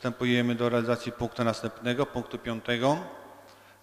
Przystępujemy do realizacji punktu następnego, punktu piątego.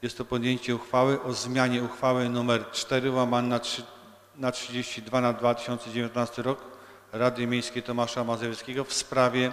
Jest to podjęcie uchwały o zmianie uchwały nr 4 łamane na, 3, na 32 na 2019 rok Rady Miejskiej Tomasza Mazowieckiego w sprawie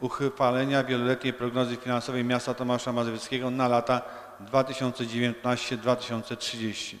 uchwalenia wieloletniej prognozy finansowej miasta Tomasza Mazowieckiego na lata 2019-2030.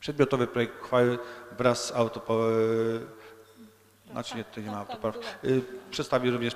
Przedmiotowy projekt uchwały wraz z autopo... Znaczy nie, tutaj nie ma autopoprawki. Y, Przedstawi również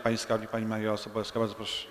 Pani Maria Osobowska. Bardzo proszę.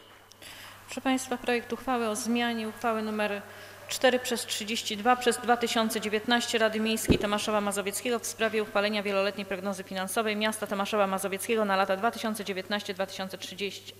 Proszę Państwa, projekt uchwały o zmianie uchwały nr 4 przez 32 przez 2019 Rady Miejskiej Tomaszowa Mazowieckiego w sprawie uchwalenia wieloletniej prognozy finansowej miasta Tomaszowa Mazowieckiego na lata 2019-2030.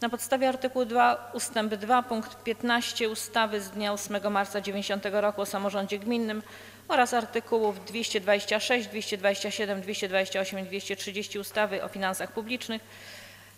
Na podstawie artykułu 2 ustęp 2 punkt 15 ustawy z dnia 8 marca 90 roku o samorządzie gminnym oraz artykułów 226, 227, 228 i 230 ustawy o finansach publicznych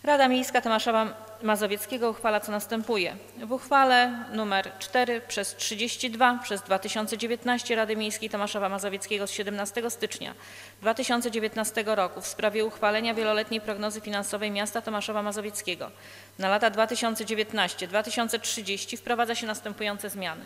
Rada Miejska Tomaszowa Mazowieckiego uchwala co następuje. W uchwale nr 4 przez 32 przez 2019 Rady Miejskiej Tomaszowa Mazowieckiego z 17 stycznia 2019 roku w sprawie uchwalenia wieloletniej prognozy finansowej miasta Tomaszowa Mazowieckiego na lata 2019-2030 wprowadza się następujące zmiany.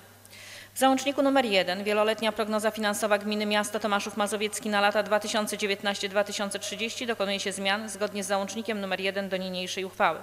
W załączniku nr 1 wieloletnia prognoza finansowa gminy miasta Tomaszów Mazowiecki na lata 2019-2030 dokonuje się zmian zgodnie z załącznikiem nr 1 do niniejszej uchwały.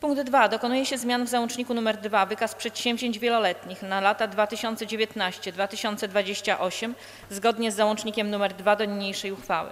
Punkt 2. Dokonuje się zmian w załączniku nr 2 wykaz przedsięwzięć wieloletnich na lata 2019-2028 zgodnie z załącznikiem nr 2 do niniejszej uchwały.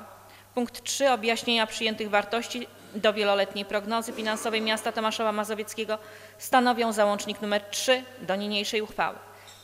Punkt 3. Objaśnienia przyjętych wartości do wieloletniej prognozy finansowej miasta Tomaszowa Mazowieckiego stanowią załącznik nr 3 do niniejszej uchwały.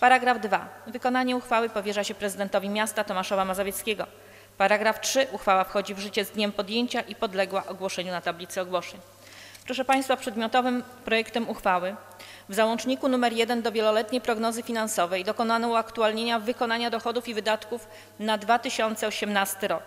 Paragraf 2. Wykonanie uchwały powierza się prezydentowi miasta Tomaszowa Mazowieckiego. Paragraf 3. Uchwała wchodzi w życie z dniem podjęcia i podległa ogłoszeniu na tablicy ogłoszeń. Proszę Państwa, przedmiotowym projektem uchwały w załączniku nr 1 do wieloletniej prognozy finansowej dokonano uaktualnienia wykonania dochodów i wydatków na 2018 rok.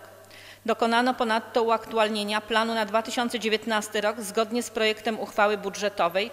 Dokonano ponadto uaktualnienia planu na 2019 rok zgodnie z projektem uchwały budżetowej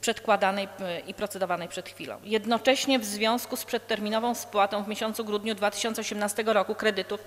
przedkładanej y, i procedowanej przed chwilą. Jednocześnie w związku z przedterminową spłatą w miesiącu grudniu 2018 roku kredytów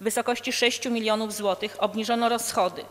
w wysokości 6 milionów złotych obniżono rozchody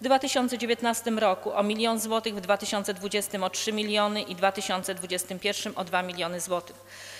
w 2019 roku o milion złotych, w 2020 o 3 miliony i w 2021 o 2 miliony złotych.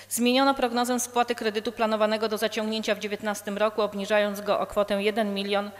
Zmieniono prognozę spłaty kredytu planowanego do zaciągnięcia w 2019 roku, obniżając go o kwotę 1 milion,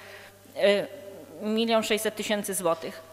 y, milion 600 tysięcy złotych.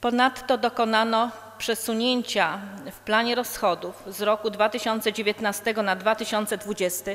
Ponadto dokonano przesunięcia w planie rozchodów z roku 2019 na 2020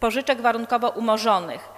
pożyczek warunkowo umorzonych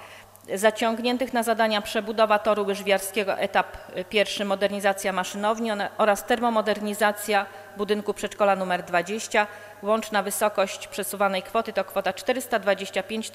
zaciągniętych na zadania przebudowa toru łyżwiarskiego etap pierwszy modernizacja maszynowni oraz termomodernizacja budynku przedszkola nr 20. Łączna wysokość przesuwanej kwoty to kwota 425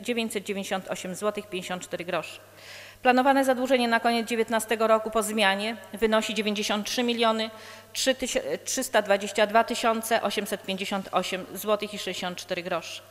998 zł 54 groszy. Planowane zadłużenie na koniec 2019 roku po zmianie wynosi 93 miliony 322 858 zł i 64 groszy.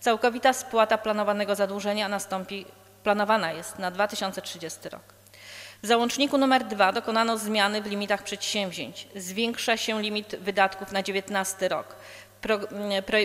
Całkowita spłata planowanego zadłużenia nastąpi, planowana jest na 2030 rok. W załączniku nr 2 dokonano zmiany w limitach przedsięwzięć. Zwiększa się limit wydatków na 19 rok. Pro,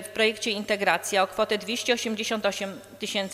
w projekcie integracja o kwotę 288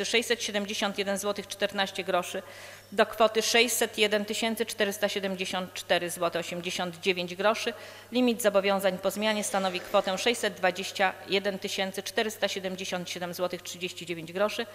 671 zł 14 groszy do kwoty 601 474 zł 89 groszy. Limit zobowiązań po zmianie stanowi kwotę 621 477 zł 39 groszy.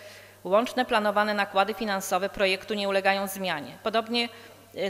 Łączne planowane nakłady finansowe projektu nie ulegają zmianie. Podobnie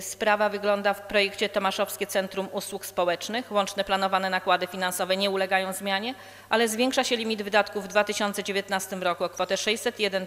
sprawa wygląda w projekcie Tomaszowskie Centrum Usług Społecznych. Łączne planowane nakłady finansowe nie ulegają zmianie, ale zwiększa się limit wydatków w 2019 roku o kwotę 601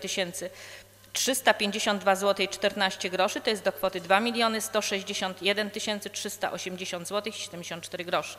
352 zł 14 groszy, to jest do kwoty 2 miliony 161 380 zł 74 groszy.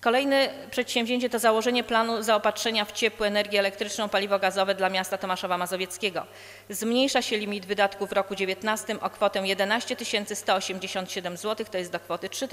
Kolejne przedsięwzięcie to założenie planu zaopatrzenia w ciepło, energię elektryczną, paliwo gazowe dla miasta Tomaszowa Mazowieckiego. Zmniejsza się limit wydatków w roku 2019 o kwotę 11 187 zł, to jest do kwoty 3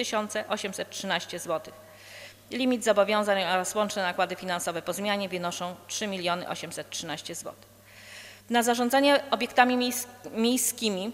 813 zł. Limit zobowiązań oraz łączne nakłady finansowe po zmianie wynoszą 3 813 zł. Na zarządzanie obiektami miejskimi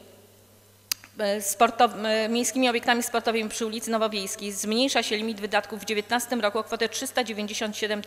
e, sportow- e, miejskimi obiektami sportowymi przy ulicy Nowowiejskiej zmniejsza się limit wydatków w 2019 roku o kwotę 397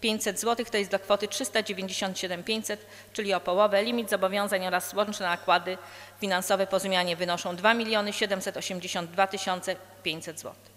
500 zł, to jest do kwoty 397 500, czyli o połowę. Limit zobowiązań oraz łączne nakłady finansowe po zmianie wynoszą 2 782 500 zł.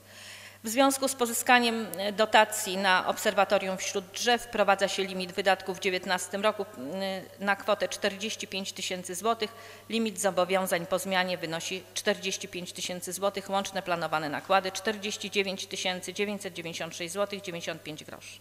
W związku z pozyskaniem e, dotacji na obserwatorium wśród drzew wprowadza się limit wydatków w 2019 roku e, na kwotę 45 tysięcy złotych. Limit zobowiązań po zmianie wynosi 45 tysięcy złotych. Łączne planowane nakłady 49 996 zł 95 groszy.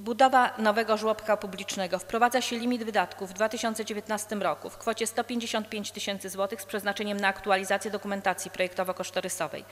Budowa nowego żłobka publicznego. Wprowadza się limit wydatków w 2019 roku w kwocie 155 tysięcy złotych z przeznaczeniem na aktualizację dokumentacji projektowo-kosztorysowej.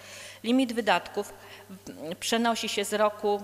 Limit wydatków przenosi się z roku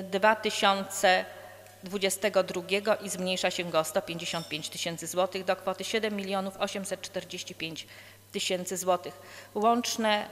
y, 2022 i zmniejsza się go o 155 tysięcy złotych do kwoty 7 milionów 845 tysięcy złotych. Łączne,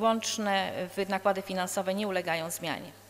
łączne nakłady finansowe nie ulegają zmianie.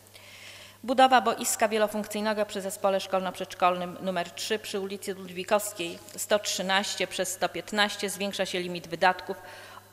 Budowa boiska wielofunkcyjnego przy zespole szkolno-przedszkolnym nr 3 przy ulicy Ludwikowskiej 113 przez 115 zwiększa się limit wydatków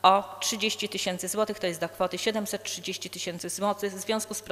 o 30 tysięcy złotych, to jest do kwoty 730 tysięcy złotych. W związku z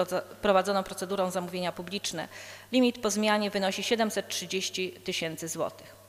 prowadzoną procedurą zamówienia publiczne limit po zmianie wynosi 730 tysięcy złotych.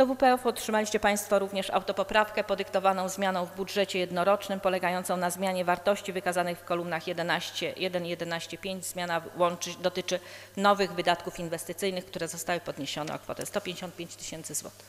Do WPF otrzymaliście Państwo również autopoprawkę podyktowaną zmianą w budżecie jednorocznym polegającą na zmianie wartości wykazanych w kolumnach 11, 1 i 11.5. Zmiana łączy, dotyczy nowych wydatków inwestycyjnych, które zostały podniesione o kwotę 155 tysięcy złotych.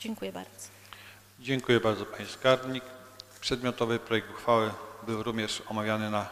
Dziękuję bardzo. Dziękuję bardzo Pani Skarbnik. Przedmiotowy projekt uchwały był również omawiany na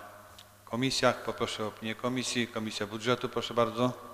komisjach. Poproszę o opinię komisji. Komisja Budżetu, proszę bardzo.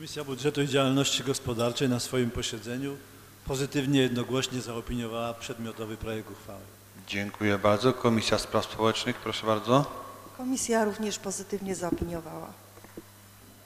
Komisja Budżetu i Działalności Gospodarczej na swoim posiedzeniu pozytywnie jednogłośnie zaopiniowała przedmiotowy projekt uchwały. Dziękuję bardzo. Komisja Spraw Społecznych, proszę bardzo. Komisja również pozytywnie zaopiniowała.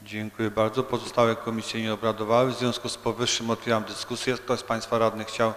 Dziękuję bardzo. Pozostałe komisje nie obradowały. W związku z powyższym otwieram dyskusję. Kto z Państwa radnych chciał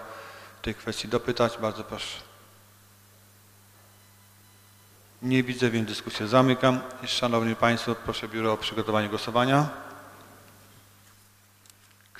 w tej kwestii dopytać? Bardzo proszę. Nie widzę, więc dyskusję zamykam. Szanowni Państwo, proszę Biuro o przygotowanie głosowania.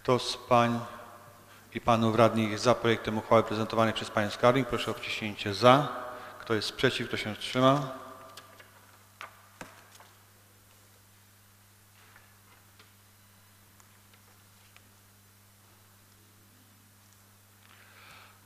Kto z Pań i Panów radnych jest za projektem uchwały prezentowanej przez Panią Skarbnik? Proszę o wciśnięcie za. Kto jest przeciw? Kto się wstrzymał?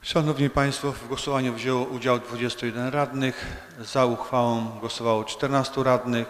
Szanowni Państwo, w głosowaniu wzięło udział 21 radnych. Za uchwałą głosowało 14 radnych,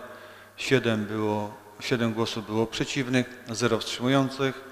7, było, 7 głosów było przeciwnych, 0 wstrzymujących.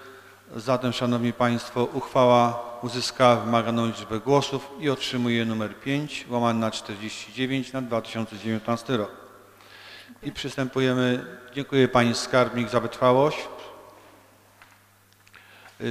Zatem, Szanowni Państwo, uchwała uzyskała wymaganą liczbę głosów i otrzymuje numer 5, łamane na 49 na 2019 rok. I przystępujemy, dziękuję Pani Skarbnik za wytrwałość.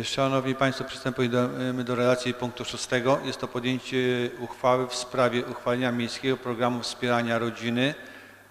Szanowni Państwo, przystępujemy do relacji punktu szóstego. Jest to podjęcie uchwały w sprawie uchwalenia Miejskiego Programu Wspierania Rodziny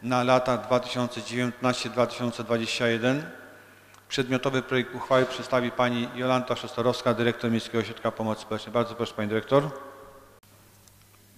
na lata 2019-2021. Przedmiotowy projekt uchwały przedstawi Pani Jolanta Szostorowska, dyrektor Miejskiego Ośrodka Pomocy Społecznej. Bardzo proszę Pani Dyrektor.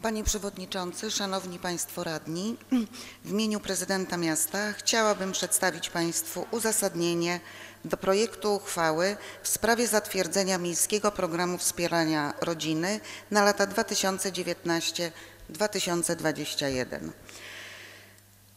Panie Przewodniczący, Szanowni Państwo Radni, w imieniu Prezydenta Miasta chciałabym przedstawić Państwu uzasadnienie do projektu uchwały w sprawie zatwierdzenia Miejskiego Programu Wspierania Rodziny na lata 2019-2021.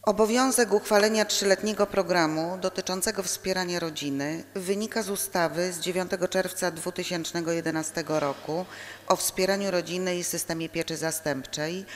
Obowiązek uchwalenia trzyletniego programu dotyczącego wspierania rodziny wynika z ustawy z 9 czerwca 2011 roku o wspieraniu rodziny i systemie pieczy zastępczej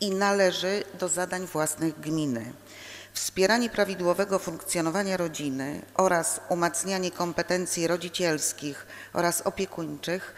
i należy do zadań własnych gminy. Wspieranie prawidłowego funkcjonowania rodziny oraz umacnianie kompetencji rodzicielskich oraz opiekuńczych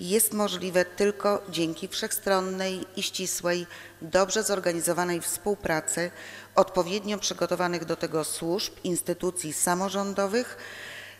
jest możliwe tylko dzięki wszechstronnej i ścisłej, dobrze zorganizowanej współpracy odpowiednio przygotowanych do tego służb, instytucji samorządowych,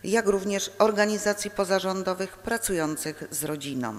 jak również organizacji pozarządowych pracujących z rodziną.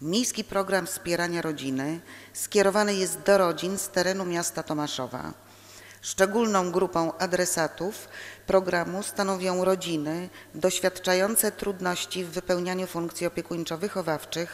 Miejski program wspierania rodziny skierowany jest do rodzin z terenu miasta Tomaszowa. Szczególną grupą adresatów programu stanowią rodziny doświadczające trudności w wypełnianiu funkcji opiekuńczo-wychowawczych,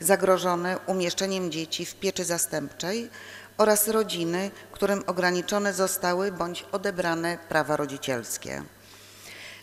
zagrożone umieszczeniem dzieci w pieczy zastępczej oraz rodziny, którym ograniczone zostały bądź odebrane prawa rodzicielskie.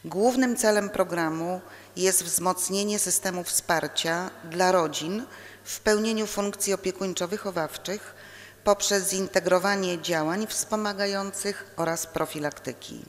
Głównym celem programu jest wzmocnienie systemu wsparcia dla rodzin w pełnieniu funkcji opiekuńczo-wychowawczych poprzez zintegrowanie działań wspomagających oraz profilaktyki.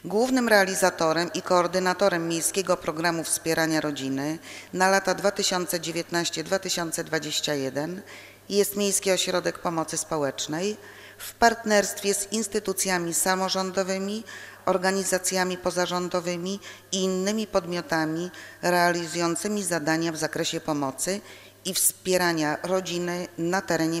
Głównym realizatorem i koordynatorem Miejskiego Programu Wspierania Rodziny na lata 2019-2021 jest Miejski Ośrodek Pomocy Społecznej w partnerstwie z instytucjami samorządowymi, organizacjami pozarządowymi i innymi podmiotami realizującymi zadania w zakresie pomocy i wspierania rodziny na terenie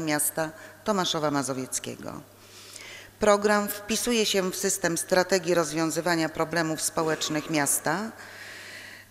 miasta Tomaszowa Mazowieckiego. Program wpisuje się w system strategii rozwiązywania problemów społecznych miasta,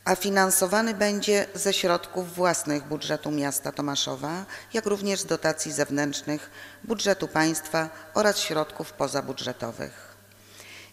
a finansowany będzie ze środków własnych budżetu miasta Tomaszowa, jak również z dotacji zewnętrznych budżetu państwa oraz środków pozabudżetowych.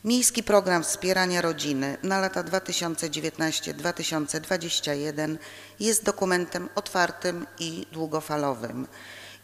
Miejski Program Wspierania Rodziny na lata 2019-2021 jest dokumentem otwartym i długofalowym.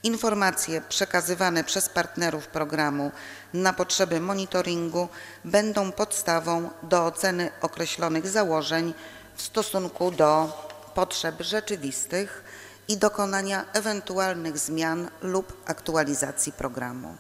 Informacje przekazywane przez partnerów programu na potrzeby monitoringu będą podstawą do oceny określonych założeń w stosunku do potrzeb rzeczywistych i dokonania ewentualnych zmian lub aktualizacji programu.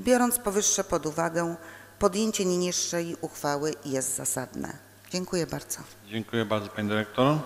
Biorąc powyższe pod uwagę, podjęcie niniejszej uchwały jest zasadne. Dziękuję bardzo. Dziękuję bardzo Pani Dyrektor.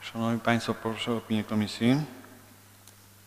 Szanowni Państwo, proszę o opinię Komisji.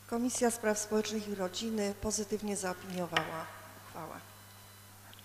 Komisja Spraw Społecznych i Rodziny pozytywnie zaopiniowała uchwałę.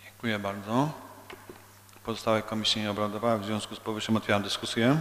Dziękuję bardzo. Pozostałe komisje nie obradowały, w związku z powyższym otwieram dyskusję.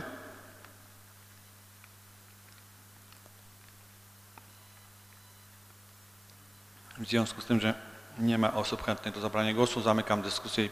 W związku z tym, że nie ma osób chętnych do zabrania głosu, zamykam dyskusję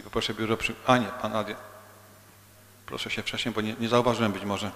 i poproszę biuro przy... A nie, Pan Adrian. Proszę się wcześniej, bo nie, nie zauważyłem być może.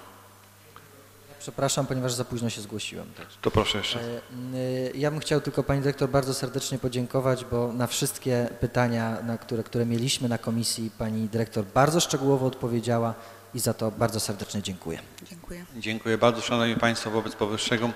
Przepraszam, ponieważ za późno się zgłosiłem. To proszę jeszcze. E, y, Ja bym chciał tylko Pani Dyrektor bardzo serdecznie podziękować, bo na wszystkie pytania, na które, które mieliśmy na komisji, Pani Dyrektor bardzo szczegółowo odpowiedziała i za to bardzo serdecznie dziękuję. Dziękuję. Dziękuję bardzo. Szanowni Państwo, wobec powyższego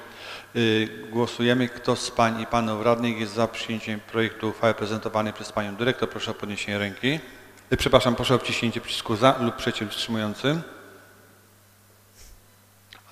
głosujemy. Kto z Pań i Panów Radnych jest za przyjęciem projektu uchwały prezentowanej przez Panią Dyrektor? Proszę o podniesienie ręki. Y, przepraszam, proszę o wciśnięcie przycisku za lub przeciw wstrzymujący.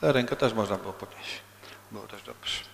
Ale rękę też można było podnieść. Było też dobrze.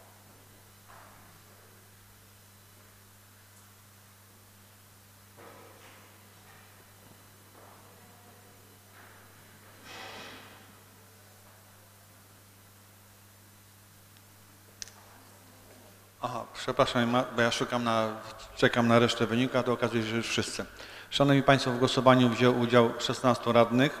Aha, przepraszam, bo ja szukam na, czekam na resztę wynika, to okazuje się, że już wszyscy. Szanowni Państwo, w głosowaniu wziął udział 16 radnych.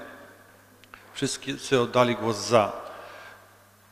Wszyscy oddali głos za.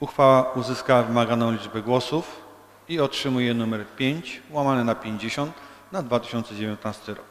Uchwała uzyskała wymaganą liczbę głosów i otrzymuje numer 5 łamane na 50 na 2019 rok.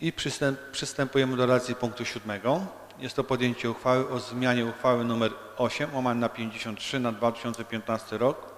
I przystęp, przystępujemy do relacji punktu siódmego. Jest to podjęcie uchwały o zmianie uchwały nr 8 łamane na 53 na 2015 rok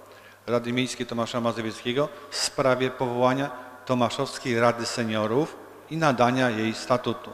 Rady Miejskiej Tomasza Mazowieckiego w sprawie powołania Tomaszowskiej Rady Seniorów i nadania jej statutu.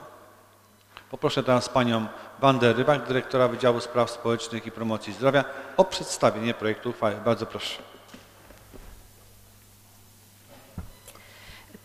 Poproszę teraz panią Wandę Rybak, dyrektora Wydziału Spraw Społecznych i Promocji Zdrowia o przedstawienie projektu uchwały. Bardzo proszę.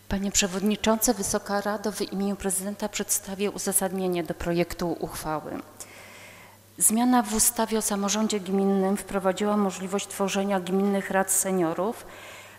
Panie Przewodniczący, Wysoka Rado, w imieniu prezydenta przedstawię uzasadnienie do projektu uchwały. Zmiana w ustawie o samorządzie gminnym wprowadziła możliwość tworzenia gminnych rad seniorów.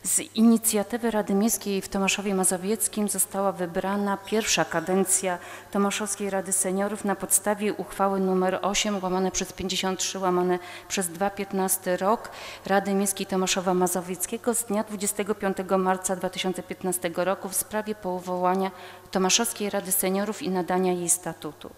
Z inicjatywy Rady Miejskiej w Tomaszowie Mazowieckim została wybrana pierwsza kadencja Tomaszowskiej Rady Seniorów na podstawie uchwały nr 8 łamane przez 53 łamane przez 215 rok Rady Miejskiej Tomaszowa Mazowieckiego z dnia 25 marca 2015 roku w sprawie powołania Tomaszowskiej Rady Seniorów i nadania jej statutu.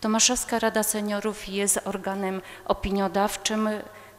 Tomaszowska Rada Seniorów jest organem opiniodawczym,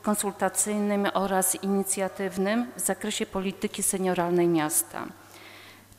konsultacyjnym oraz inicjatywnym w zakresie polityki senioralnej miasta.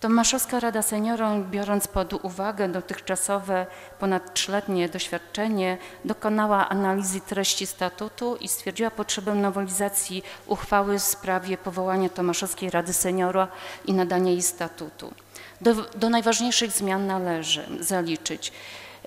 Tomaszowska Rada Seniorów, biorąc pod uwagę dotychczasowe ponad trzyletnie doświadczenie, dokonała analizy treści statutu i stwierdziła potrzebę nowelizacji uchwały w sprawie powołania Tomaszowskiej Rady Seniora i nadania jej statutu. Do, do najważniejszych zmian należy zaliczyć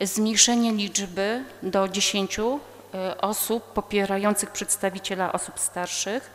zmniejszenie liczby do 10 e, osób popierających przedstawiciela osób starszych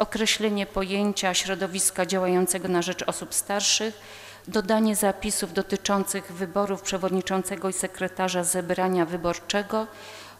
określenie pojęcia środowiska działającego na rzecz osób starszych, dodanie zapisów dotyczących wyborów przewodniczącego i sekretarza zebrania wyborczego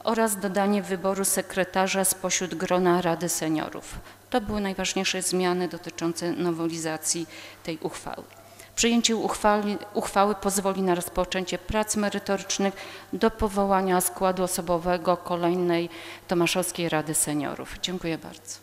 oraz dodanie wyboru sekretarza spośród grona Rady Seniorów. To były najważniejsze zmiany dotyczące nowelizacji tej uchwały. Przyjęcie uchwali, uchwały pozwoli na rozpoczęcie prac merytorycznych do powołania składu osobowego kolejnej Tomaszowskiej Rady Seniorów. Dziękuję bardzo.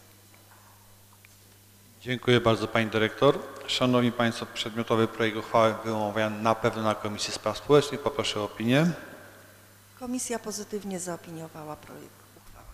Dziękuję bardzo Pani Dyrektor. Szanowni Państwo, przedmiotowy projekt uchwały był omawiany na pewno na Komisji Spraw Społecznych. Poproszę o opinię. Komisja pozytywnie zaopiniowała projekt uchwały.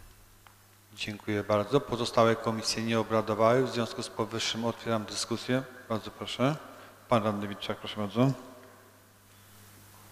Dziękuję bardzo. Pozostałe komisje nie obradowały. W związku z powyższym otwieram dyskusję. Bardzo proszę. Pan Radny proszę bardzo.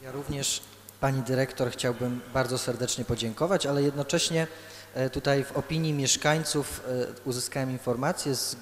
Ja również Pani Dyrektor chciałbym bardzo serdecznie podziękować, ale jednocześnie e, tutaj w opinii mieszkańców e, uzyskałem informację z,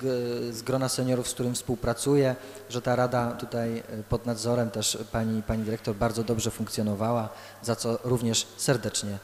z grona seniorów, z którym współpracuję, że ta Rada tutaj e, pod nadzorem też Pani, pani Dyrektor bardzo dobrze funkcjonowała, za co również serdecznie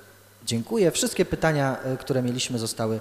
dziękuję. Wszystkie pytania, które mieliśmy zostały,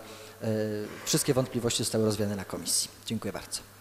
wszystkie wątpliwości zostały rozwiane na komisji. Dziękuję bardzo.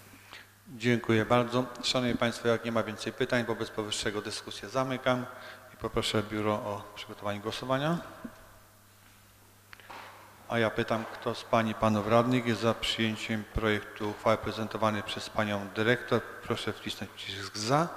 Dziękuję bardzo. Szanowni Państwo, jak nie ma więcej pytań, wobec powyższego dyskusję zamykam i poproszę Biuro o przygotowanie głosowania. A ja pytam, kto z Pań i Panów Radnych jest za przyjęciem projektu uchwały prezentowanej przez Panią Dyrektor. Proszę wcisnąć przycisk za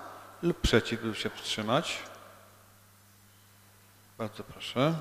lub przeciw lub się wstrzymać. Bardzo proszę.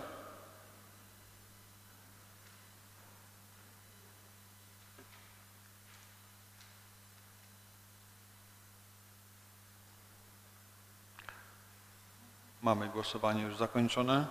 Mamy głosowanie już zakończone. Y,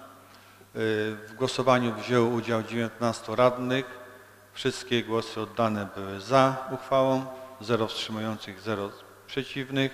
W głosowaniu wzięło udział 19 radnych. Wszystkie głosy oddane były za uchwałą, 0 wstrzymujących, 0 przeciwnych.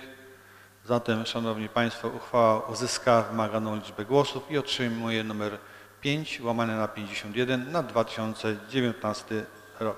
Zatem, Szanowni Państwo, uchwała uzyskała wymaganą liczbę głosów i otrzymuje numer 5 łamane na 51 na 2019 rok.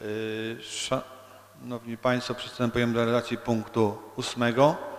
Y, Szanowni Państwo, przystępujemy do relacji punktu ósmego.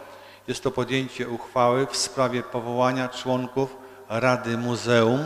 Jest to podjęcie uchwały w sprawie powołania członków Rady Muzeum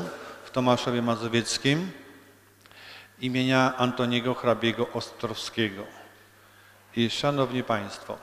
w Tomaszowie Mazowieckim imienia Antoniego Hrabiego Ostrowskiego. I Szanowni Państwo,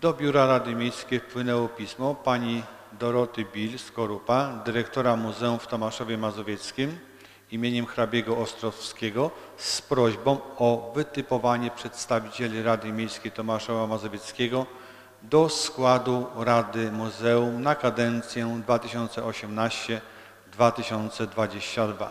do Biura Rady Miejskiej wpłynęło pismo pani Doroty Bil z Korupa, dyrektora Muzeum w Tomaszowie Mazowieckim imieniem hrabiego Ostrowskiego z prośbą o wytypowanie przedstawicieli Rady Miejskiej Tomaszowa Mazowieckiego do składu Rady Muzeum na kadencję 2018-2022.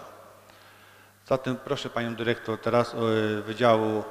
Zatem proszę Panią Dyrektor teraz e, Wydziału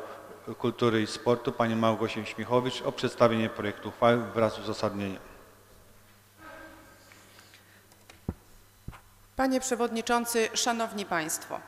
Kultury i Sportu, Panią Małgosię Śmichowicz o przedstawienie projektu uchwały wraz z uzasadnieniem. Panie Przewodniczący, Szanowni Państwo!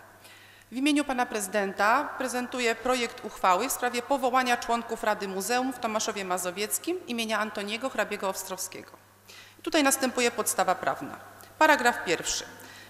W imieniu Pana Prezydenta prezentuję projekt uchwały w sprawie powołania członków Rady Muzeum w Tomaszowie Mazowieckim imienia Antoniego Hrabiego Ostrowskiego. Tutaj następuje podstawa prawna. Paragraf pierwszy.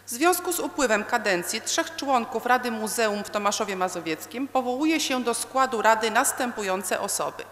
W związku z upływem kadencji trzech członków Rady Muzeum w Tomaszowie Mazowieckim powołuje się do składu Rady następujące osoby.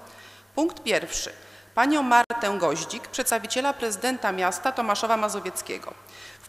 Punkt pierwszy. Panią Martę Goździk, przedstawiciela prezydenta miasta Tomaszowa Mazowieckiego.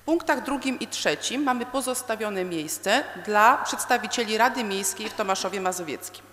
W punktach drugim i trzecim mamy pozostawione miejsce dla przedstawicieli Rady Miejskiej w Tomaszowie Mazowieckim.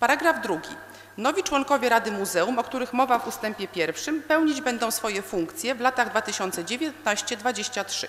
Paragraf drugi. Nowi członkowie Rady Muzeum, o których mowa w ustępie pierwszym, pełnić będą swoje funkcje w latach 2019-2023.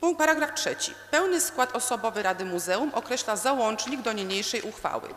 Punkt paragraf trzeci. Pełny skład osobowy Rady Muzeum określa załącznik do niniejszej uchwały.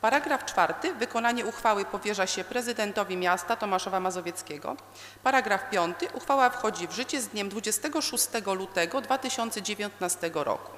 Paragraf czwarty. Wykonanie uchwały powierza się prezydentowi miasta Tomaszowa Mazowieckiego. Paragraf piąty. Uchwała wchodzi w życie z dniem 26 lutego 2019 roku.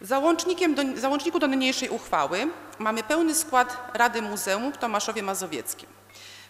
Załącznikiem do, załączniku do niniejszej uchwały mamy pełny skład Rady Muzeum w Tomaszowie Mazowieckim.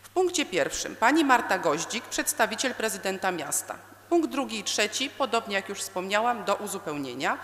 W punkcie pierwszym pani Marta Goździk, przedstawiciel prezydenta miasta. Punkt drugi i trzeci, podobnie jak już wspomniałam, do uzupełnienia.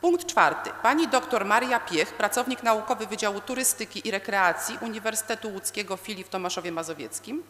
Punkt czwarty. Pani dr Maria Piech, pracownik naukowy Wydziału Turystyki i Rekreacji Uniwersytetu Łódzkiego Filii w Tomaszowie Mazowieckim.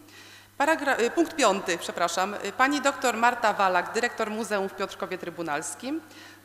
Paragra- y, punkt piąty, przepraszam. y, Pani dr Marta Walak, dyrektor Muzeum w Piotrkowie Trybunalskim.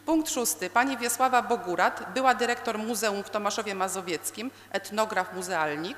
Punkt szósty. Pani Wiesława Bogurat, była dyrektor Muzeum w Tomaszowie Mazowieckim, etnograf, muzealnik.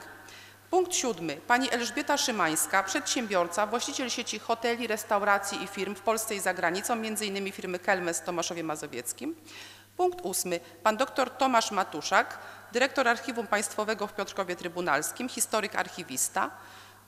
Punkt siódmy. Pani Elżbieta Szymańska, przedsiębiorca, właściciel sieci hoteli, restauracji i firm w Polsce i za granicą, m.in. firmy Kelmes w Tomaszowie Mazowieckim. Punkt ósmy. Pan dr Tomasz Matuszak, dyrektor Archiwum Państwowego w Piotrkowie Trybunalskim, historyk archiwista.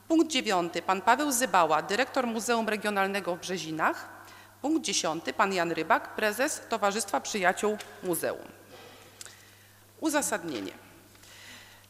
Punkt dziewiąty. Pan Paweł Zybała, dyrektor Muzeum Regionalnego w Brzezinach. Punkt dziesiąty. Pan Jan Rybak, prezes Towarzystwa Przyjaciół Muzeum. Uzasadnienie.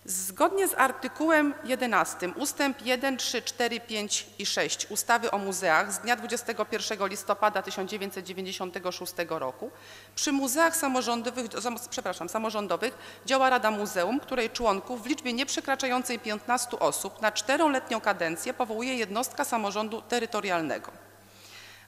Zgodnie z artykułem 11 ustęp 1, 3, 4, 5 i 6 ustawy o muzeach z dnia 21 listopada 1996 roku przy muzeach samorządowych, zam- przepraszam, samorządowych działa Rada Muzeum, której członków w liczbie nieprzekraczającej 15 osób na czteroletnią kadencję powołuje jednostka samorządu terytorialnego.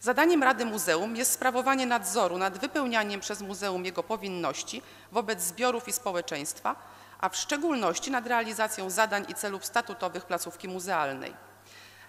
Zadaniem Rady Muzeum jest sprawowanie nadzoru nad wypełnianiem przez muzeum jego powinności wobec zbiorów i społeczeństwa, a w szczególności nad realizacją zadań i celów statutowych placówki muzealnej.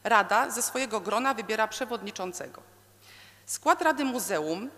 Rada ze swojego grona wybiera przewodniczącego. Skład Rady Muzeum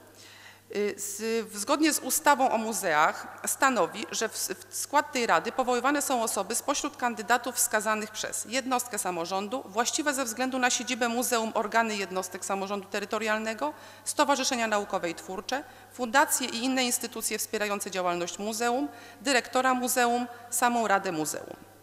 zgodnie z ustawą o muzeach stanowi, że w, w skład tej rady powoływane są osoby spośród kandydatów wskazanych przez jednostkę samorządu, właściwe ze względu na siedzibę muzeum organy jednostek samorządu terytorialnego, stowarzyszenia naukowe i twórcze, fundacje i inne instytucje wspierające działalność muzeum, dyrektora muzeum, samą Radę Muzeum.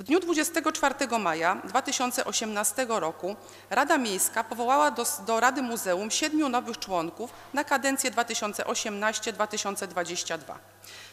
W dniu 24 maja 2018 roku Rada Miejska powołała do, do Rady Muzeum siedmiu nowych członków na kadencję 2018-2022.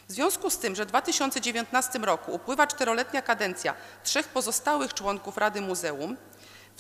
W związku z tym, że w 2019 roku upływa czteroletnia kadencja trzech pozostałych członków Rady Muzeum,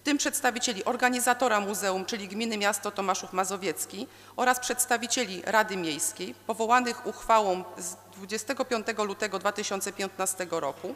tym przedstawicieli organizatora muzeum, czyli Gminy Miasto Tomaszów Mazowiecki oraz przedstawicieli Rady Miejskiej, powołanych uchwałą z 25 lutego 2015 roku,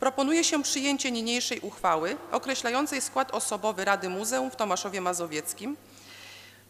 proponuje się przyjęcie niniejszej uchwały określającej skład osobowy Rady Muzeum w Tomaszowie Mazowieckim.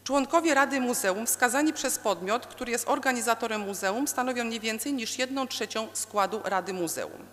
Członkowie Rady Muzeum wskazani przez podmiot, który jest organizatorem muzeum, stanowią nie więcej niż 1 trzecią składu Rady Muzeum.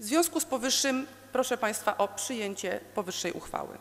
W związku z powyższym proszę Państwa o przyjęcie powyższej uchwały.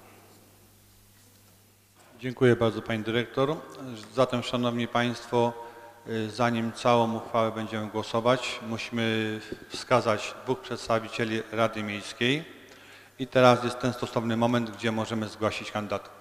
Dziękuję bardzo Pani Dyrektor. Zatem Szanowni Państwo, y, zanim całą uchwałę będziemy głosować, musimy wskazać dwóch przedstawicieli Rady Miejskiej i teraz jest ten stosowny moment, gdzie możemy zgłosić kandydatów.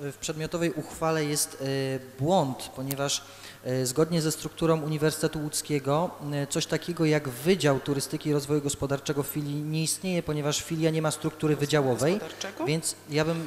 W przedmiotowej uchwale jest e, błąd, ponieważ e, zgodnie ze strukturą Uniwersytetu Łódzkiego e, coś takiego jak Wydział Turystyki i Rozwoju Gospodarczego w filii nie istnieje, ponieważ filia nie ma struktury wydziałowej, więc ja bym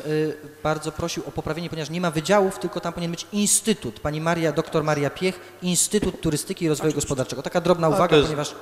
bardzo prosił o poprawienie, ponieważ nie ma wydziałów, tylko tam powinien być instytut. Pani Maria, doktor Maria Piech, Instytut Turystyki i Rozwoju Gospodarczego. Taka drobna to uwaga, jest- ponieważ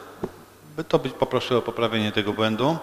By to być poproszę o poprawienie tego błędu.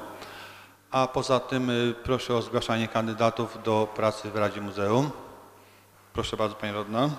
A poza tym y, proszę o zgłaszanie kandydatów do pracy w Radzie Muzeum. Proszę bardzo Pani Rodna.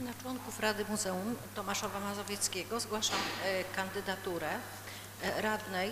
Na członków Rady Muzeum Tomaszowa Mazowieckiego zgłaszam e, kandydaturę e, radnej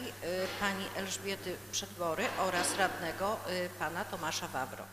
pani Elżbiety Przedbory oraz radnego pana Tomasza Wawro.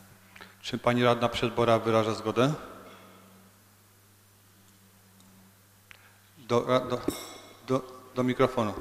Czy Pani Radna Przedbora wyraża zgodę? Do, do, do, do mikrofonu.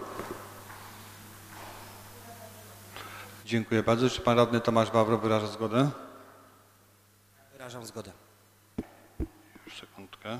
Dziękuję bardzo. Czy Pan Radny Tomasz Wawro wyraża zgodę? Wyrażam zgodę. Już sekundkę.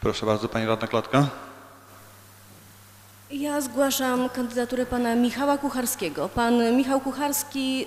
Proszę bardzo, Pani Radna Klatka. Ja zgłaszam kandydaturę pana Michała Kucharskiego. Pan Michał Kucharski,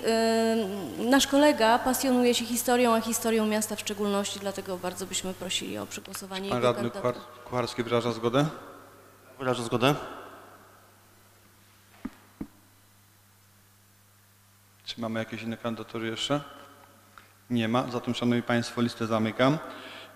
nasz kolega, pasjonuje się historią, a historią miasta w szczególności, dlatego bardzo byśmy prosili o przegłosowanie Pan jego Radny Kucharski wyraża zgodę? Wyrażam zgodę. Czy mamy jakieś inne kandydatury jeszcze? Nie ma. Zatem, Szanowni Państwo, listę zamykam.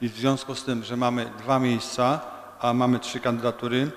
I w związku z tym, że mamy dwa miejsca, a mamy trzy kandydatury,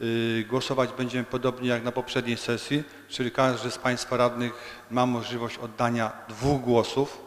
yy, głosować będziemy podobnie jak na poprzedniej sesji, czyli każdy z Państwa radnych ma możliwość oddania dwóch głosów,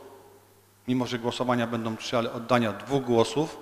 mimo że głosowania będą trzy, ale oddania dwóch głosów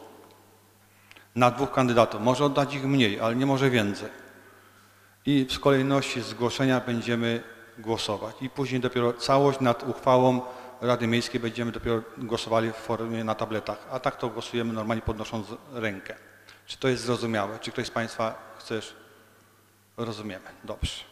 na dwóch kandydatów. Może oddać ich mniej, ale nie może więcej i w kolejności zgłoszenia będziemy głosować. I później dopiero całość nad uchwałą Rady Miejskiej będziemy dopiero głosowali w formie na tabletach. A tak to głosujemy normalnie podnosząc rękę. Czy to jest zrozumiałe? Czy ktoś z Państwa chcesz? Rozumiemy. Dobrze.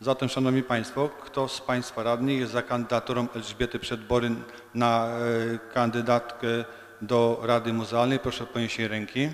Zatem, Szanowni Państwo, kto z Państwa radnych jest za kandydaturą Elżbiety Przedbory na e, kandydatkę do Rady Muzealnej? Proszę o podniesienie ręki.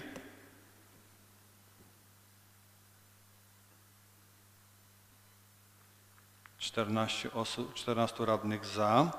14 osób, 14 radnych za.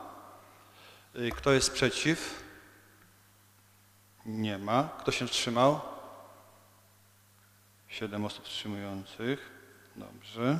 Y, Kto jest przeciw? Nie ma. Kto się wstrzymał? 7 osób wstrzymujących. Dobrze.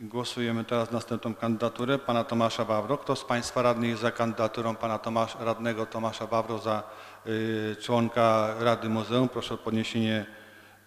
Głosujemy teraz następną kandydaturę pana Tomasza Wawro. Kto z Państwa radnych jest za kandydaturą pana Tomasz, radnego Tomasza Wawro za y, członka Rady Muzeum? Proszę o podniesienie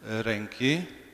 y, ręki.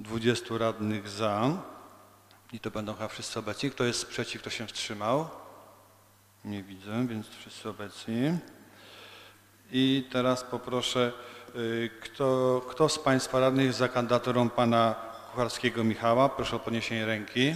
Dwudziestu radnych za. I to będą chyba wszyscy obecni. Kto jest przeciw, kto się wstrzymał? Nie widzę, więc wszyscy obecni. I teraz poproszę, y, kto, kto z Państwa radnych jest za kandydaturą pana Kucharskiego Michała? Proszę o podniesienie ręki.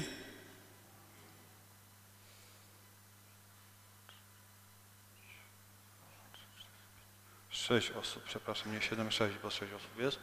Sześć osób, przepraszam, nie siedem, sześć, bo sześć osób jest.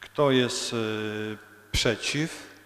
Kto jest y, przeciw?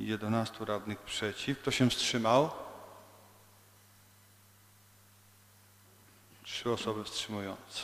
11 radnych przeciw. Kto się wstrzymał? Trzy osoby wstrzymujące.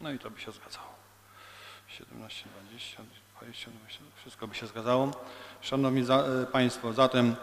No i to by się zgadzało. 17, 20, 20, 20 wszystko by się zgadzało. Szanowni za, e, Państwo, zatem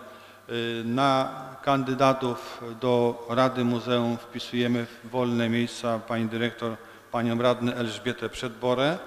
na kandydatów do Rady Muzeum wpisujemy w wolne miejsca pani dyrektor, panią radny Elżbietę Przedborę,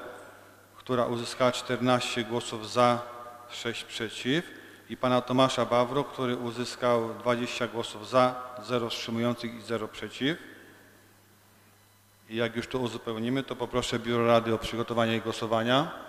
która uzyskała 14 głosów za, 6 przeciw i pana Tomasza Bawro, który uzyskał 20 głosów za, 0 wstrzymujących i 0 przeciw. I jak już to uzupełnimy, to poproszę Biuro Rady o przygotowanie głosowania.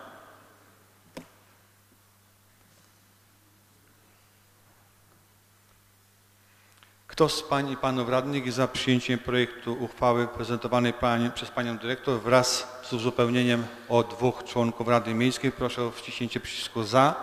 Kto z pań i panów radnych jest za przyjęciem projektu uchwały prezentowanej pani, przez panią dyrektor wraz z uzupełnieniem o dwóch członków Rady Miejskiej? Proszę o wciśnięcie przycisku za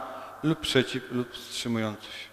lub przeciw lub wstrzymujący się.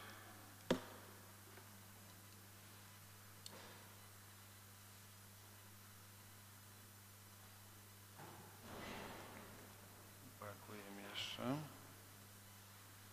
Brakuje mi jeszcze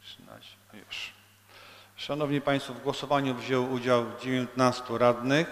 13, a już. Szanowni Państwo, w głosowaniu wziął udział 19 radnych,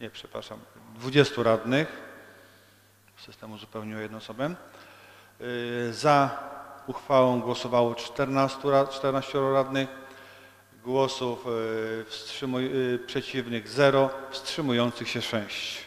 nie, przepraszam, 20 radnych, system uzupełnił jedną osobę. Yy, Za uchwałą głosowało 14, ra- 14 radnych, głosów wstrzymuj, yy, przeciwnych 0, wstrzymujących się 6.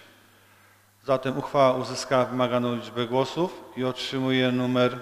Zatem uchwała uzyskała wymaganą liczbę głosów i otrzymuje numer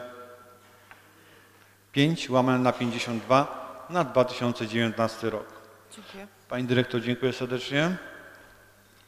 5 łamane na 52 na 2019 rok. Dziękuję. Pani dyrektor, dziękuję serdecznie.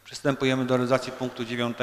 Przystępujemy do realizacji punktu 9.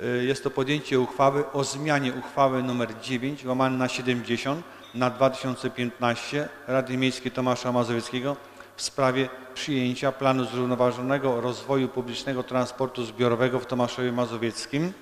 Y, Jest to podjęcie uchwały o zmianie uchwały nr 9 łamane na 70 na 2015 Rady Miejskiej Tomasza Mazowieckiego w sprawie przyjęcia planu zrównoważonego rozwoju publicznego transportu zbiorowego w Tomaszowie Mazowieckim.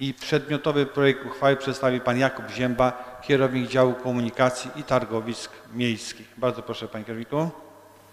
I przedmiotowy projekt uchwały przedstawi pan Jakub Zięba, kierownik działu komunikacji i targowisk miejskich. Bardzo proszę, panie kierowniku.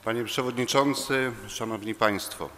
Panie Przewodniczący, Szanowni Państwo.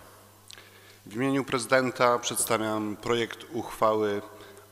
W imieniu prezydenta przedstawiam projekt uchwały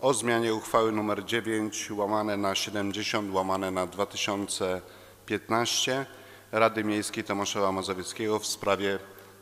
o zmianie uchwały nr 9 łamane na 70 łamane na 2015 Rady Miejskiej Tomaszowa Mazowieckiego w sprawie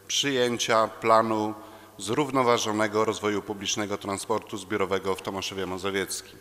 przyjęcia planu zrównoważonego rozwoju publicznego transportu zbiorowego w Tomaszowie Mazowieckim.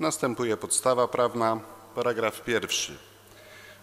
Następuje podstawa prawna, paragraf pierwszy.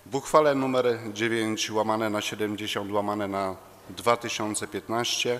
W uchwale nr 9 łamane na 70 łamane na 2015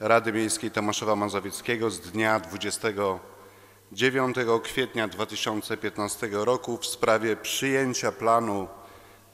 Rady Miejskiej Tomaszowa Mazowieckiego z dnia 29 kwietnia 2015 roku w sprawie przyjęcia planu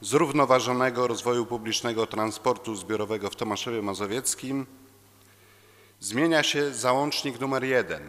zrównoważonego rozwoju publicznego transportu zbiorowego w Tomaszowie Mazowieckim zmienia się załącznik nr 1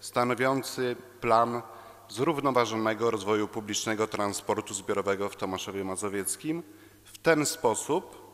stanowiący plan zrównoważonego rozwoju publicznego transportu zbiorowego w Tomaszowie Mazowieckim w ten sposób,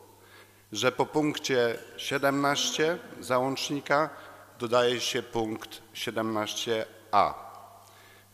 że po punkcie 17 załącznika dodaje się punkt 17a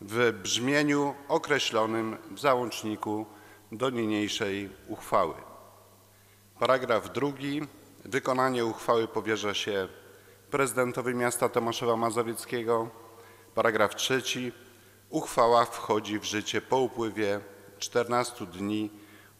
w brzmieniu określonym w załączniku do niniejszej uchwały. Paragraf drugi. Wykonanie uchwały powierza się prezydentowi miasta Tomaszowa Mazowieckiego. Paragraf trzeci. Uchwała wchodzi w życie po upływie 14 dni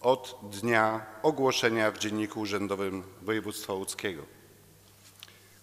od dnia ogłoszenia w Dzienniku Urzędowym Województwa Łódzkiego.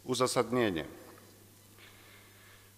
Uzasadnienie.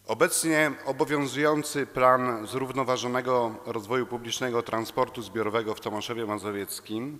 Obecnie obowiązujący plan zrównoważonego rozwoju publicznego transportu zbiorowego w Tomaszowie Mazowieckim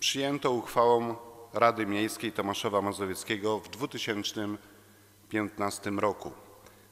przyjęto uchwałą Rady Miejskiej Tomaszowa Mazowieckiego w 2015 roku,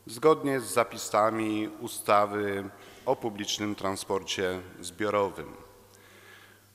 zgodnie z zapisami ustawy o publicznym transporcie zbiorowym.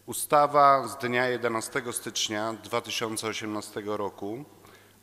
Ustawa z dnia 11 stycznia 2018 roku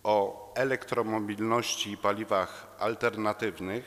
o elektromobilności i paliwach alternatywnych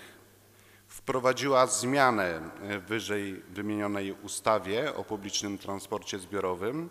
wprowadziła zmianę w wyżej wymienionej ustawie o publicznym transporcie zbiorowym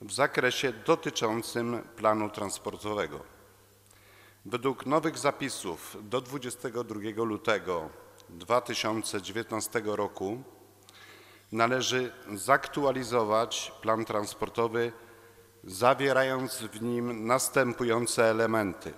w zakresie dotyczącym planu transportowego. Według nowych zapisów do 22 lutego 2019 roku należy zaktualizować plan transportowy zawierając w nim następujące elementy.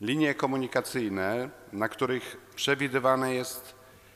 Linie komunikacyjne, na których przewidywane jest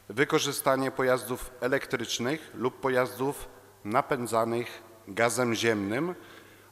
wykorzystanie pojazdów elektrycznych lub pojazdów napędzanych gazem ziemnym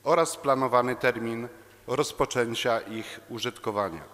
oraz planowany termin rozpoczęcia ich użytkowania.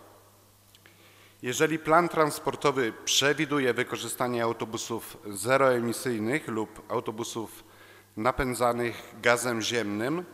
Jeżeli plan transportowy przewiduje wykorzystanie autobusów zeroemisyjnych lub autobusów napędzanych gazem ziemnym,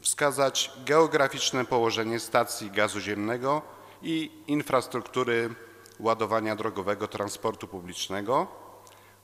wskazać geograficzne położenie stacji gazu ziemnego i infrastruktury ładowania drogowego transportu publicznego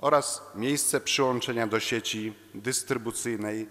oraz miejsce przyłączenia do sieci dystrybucyjnej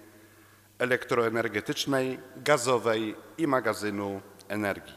elektroenergetycznej, gazowej i magazynu energii.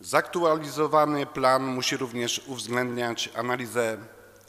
Zaktualizowany plan musi również uwzględniać analizę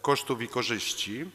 kosztów i korzyści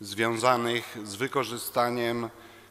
związanych z wykorzystaniem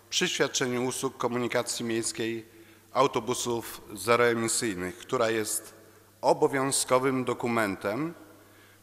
przy świadczeniu usług komunikacji miejskiej autobusów zeroemisyjnych, która jest obowiązkowym dokumentem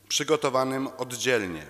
przygotowanym oddzielnie,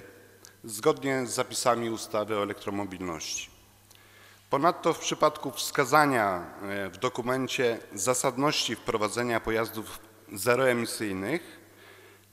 zgodnie z zapisami ustawy o elektromobilności. Ponadto w przypadku wskazania e, w dokumencie zasadności wprowadzenia pojazdów zeroemisyjnych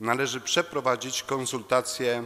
należy przeprowadzić konsultacje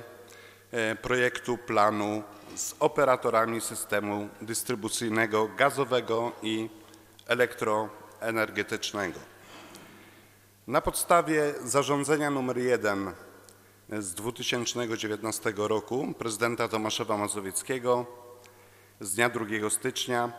e, projektu planu z operatorami systemu dystrybucyjnego gazowego i elektroenergetycznego. Na podstawie zarządzenia nr 1 z 2019 roku prezydenta Tomaszowa Mazowieckiego z dnia 2 stycznia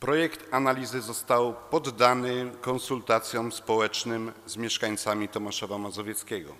projekt analizy został poddany konsultacjom społecznym z mieszkańcami Tomaszowa Mazowieckiego.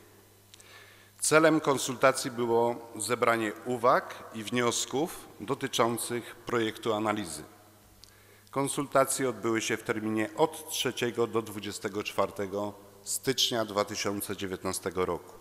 Celem konsultacji było zebranie uwag i wniosków dotyczących projektu analizy. Konsultacje odbyły się w terminie od 3 do 24 stycznia 2019 roku.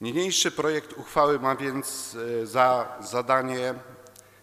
Niniejszy projekt uchwały ma więc e, za zadanie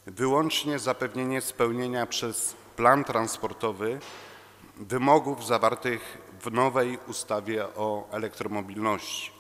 wyłącznie zapewnienie spełnienia przez plan transportowy wymogów zawartych w nowej ustawie o elektromobilności.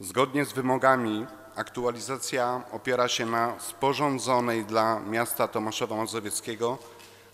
Zgodnie z wymogami aktualizacja opiera się na sporządzonej dla miasta Tomaszowa Mazowieckiego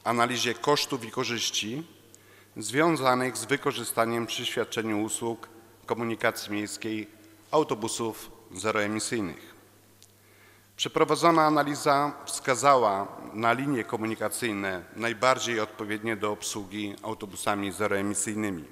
analizie kosztów i korzyści związanych z wykorzystaniem przy świadczeniu usług komunikacji miejskiej autobusów zeroemisyjnych. Przeprowadzona analiza wskazała na linie komunikacyjne najbardziej odpowiednie do obsługi autobusami zeroemisyjnymi.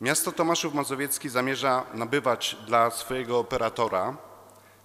Miasto Tomaszów Mazowiecki zamierza nabywać dla swojego operatora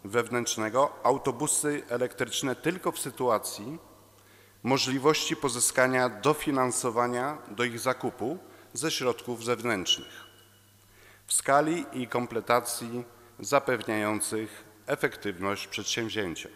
wewnętrznego autobusy elektryczne tylko w sytuacji możliwości pozyskania dofinansowania do ich zakupu ze środków zewnętrznych w skali i kompletacji zapewniających efektywność przedsięwzięcia.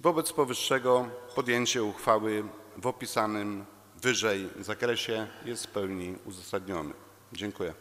Wobec powyższego podjęcie uchwały w opisanym wyżej zakresie jest w pełni uzasadnione. Dziękuję.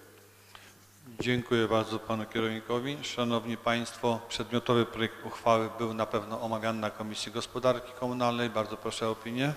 Dziękuję bardzo panu kierownikowi. Szanowni Państwo, przedmiotowy projekt uchwały był na pewno omawiany na Komisji Gospodarki Komunalnej. Bardzo proszę o opinię.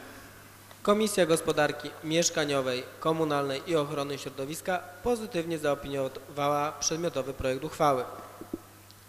Komisja Gospodarki Mieszkaniowej, Komunalnej i Ochrony Środowiska pozytywnie zaopiniowała przedmiotowy projekt uchwały.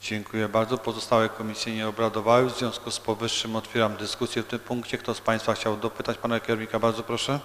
Dziękuję bardzo. Pozostałe komisje nie obradowały. W związku z powyższym otwieram dyskusję w tym punkcie. Kto z Państwa chciał dopytać pana kierownika? Bardzo proszę.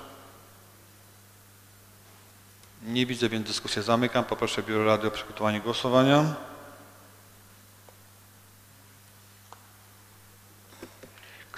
Nie widzę, więc dyskusję zamykam. Poproszę Biuro Rady o przygotowanie głosowania.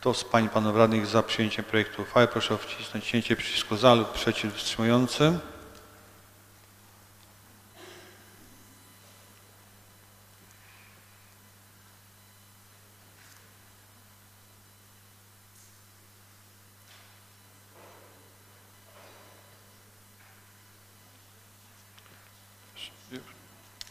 Kto z Pań i Panów Radnych za przyjęciem projektu uchwały, proszę o wcisnięcie przycisku za lub przeciw wstrzymujący.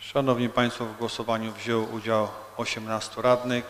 Szanowni Państwo, w głosowaniu wzięło udział 18 radnych.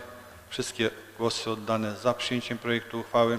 Wszystkie głosy oddane za przyjęciem projektu uchwały.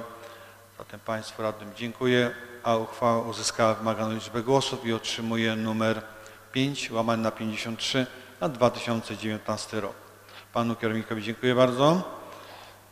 Zatem Państwu radnym dziękuję, a uchwała uzyskała wymaganą liczbę głosów i otrzymuje numer 5 łamane na 53 na 2019 rok. Panu kierownikowi dziękuję bardzo.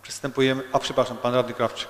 Przystępujemy, a przepraszam, Pan Radny Krawczyk.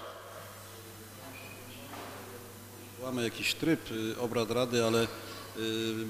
Mamy jakiś tryb y, obrad Rady, ale y,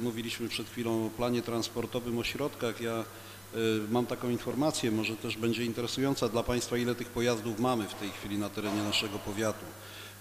mówiliśmy przed chwilą o planie transportowym, o środkach. Ja mam taką informację, może też będzie interesująca dla Państwa, ile tych pojazdów mamy w tej chwili na terenie naszego powiatu.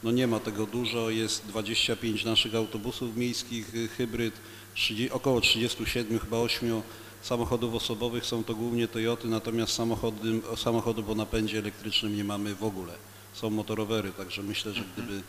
No nie ma tego dużo, jest 25 naszych autobusów miejskich, y, hybryd, 30, około 37, chyba 8 samochodów osobowych, są to głównie Toyoty, natomiast samochody, samochodów o napędzie elektrycznym nie mamy w ogóle. Są motorowery, także myślę, że gdyby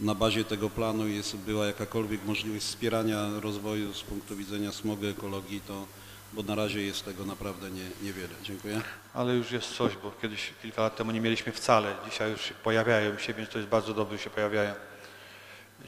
na bazie tego planu jest, była jakakolwiek możliwość wspierania rozwoju z punktu widzenia smogu, ekologii, to, bo na razie jest tego naprawdę nie, niewiele. Dziękuję. Ale już jest coś, bo kiedyś, kilka lat temu nie mieliśmy wcale. Dzisiaj już pojawiają się, więc to jest bardzo dobrze, że się pojawiają.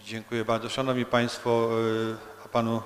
Dziękuję bardzo. Szanowni Państwo, yy, a Panu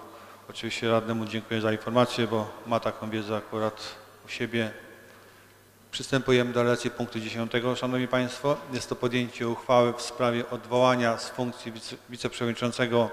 oczywiście radnemu dziękuję za informację, bo ma taką wiedzę akurat u siebie. Przystępujemy do relacji punktu 10. Szanowni Państwo, jest to podjęcie uchwały w sprawie odwołania z funkcji wice, wiceprzewodniczącego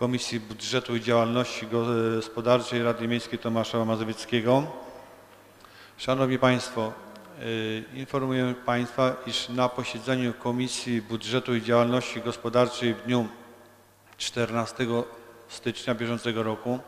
Komisji Budżetu i Działalności Gospodarczej Rady Miejskiej Tomasza Mazowieckiego. Szanowni Państwo, y, informuję Państwa, iż na posiedzeniu Komisji Budżetu i Działalności Gospodarczej w dniu 14 stycznia bieżącego roku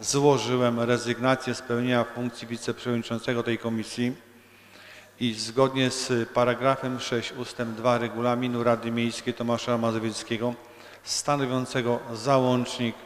złożyłem rezygnację z pełnienia funkcji wiceprzewodniczącego tej komisji i zgodnie z paragrafem 6 ustęp 2 regulaminu Rady Miejskiej Tomasza Mazowieckiego stanowiącego załącznik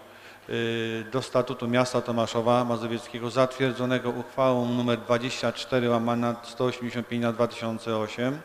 y, do statutu miasta Tomaszowa Mazowieckiego zatwierdzonego uchwałą nr 24 łamana 185 na 2008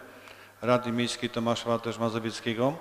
Rady Miejskiej Tomaszowa też Mazowieckiego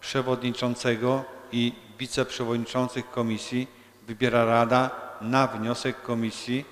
przewodniczącego i wiceprzewodniczących komisji wybiera Rada na wniosek komisji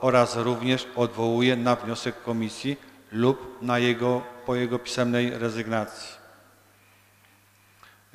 oraz również odwołuje na wniosek komisji lub na jego, po jego pisemnej rezygnacji.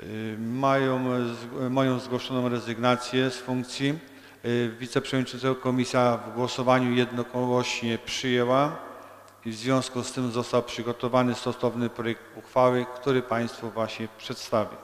Y, Mają, moją zgłoszoną rezygnację z funkcji y, wiceprzewodniczącego komisja w głosowaniu jednogłośnie przyjęła i w związku z tym został przygotowany stosowny projekt uchwały, który Państwu właśnie przedstawię.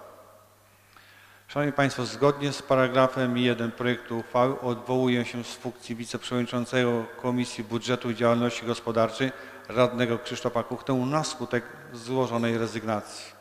Szanowni Państwo, zgodnie z paragrafem 1 projektu uchwały odwołuję się z funkcji wiceprzewodniczącego Komisji Budżetu i Działalności Gospodarczej radnego Krzysztofa Kuchtę na skutek złożonej rezygnacji.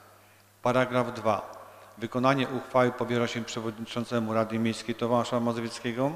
Paragraf 2. Wykonanie uchwały powierza się przewodniczącemu Rady Miejskiej Tomasza Mazowieckiego.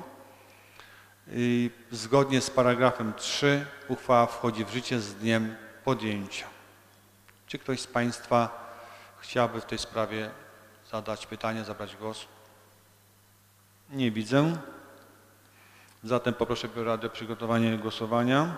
I zgodnie z paragrafem 3 uchwała wchodzi w życie z dniem podjęcia. Czy ktoś z Państwa chciałby w tej sprawie zadać pytanie, zabrać głos? Nie widzę. Zatem poproszę Biuro Rady o przygotowanie głosowania.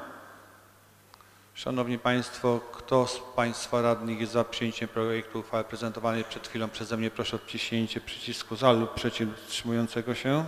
Szanowni Państwo, kto z Państwa radnych jest za przyjęciem projektu uchwały prezentowanej przed chwilą przeze mnie? Proszę o wciśnięcie przycisku za lub przeciw wstrzymującego się.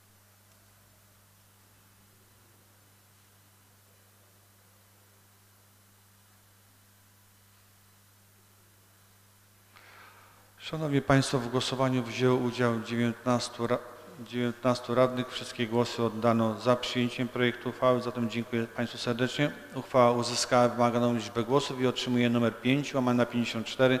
Szanowni Państwo, w głosowaniu wzięło udział 19, ra- 19 radnych. Wszystkie głosy oddano za przyjęciem projektu uchwały, zatem dziękuję Państwu serdecznie. Uchwała uzyskała wymaganą liczbę głosów i otrzymuje numer 5 łamane na 54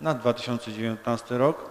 na 2019 rok.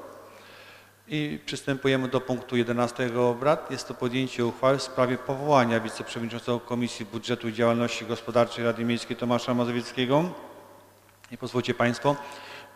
I przystępujemy do punktu 11 obrad. Jest to podjęcie uchwały w sprawie powołania wiceprzewodniczącego Komisji Budżetu i Działalności Gospodarczej Rady Miejskiej Tomasza Mazowieckiego. I pozwólcie Państwo,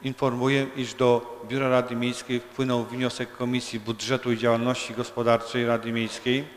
informuję, iż do Biura Rady Miejskiej wpłynął wniosek Komisji Budżetu i Działalności Gospodarczej Rady Miejskiej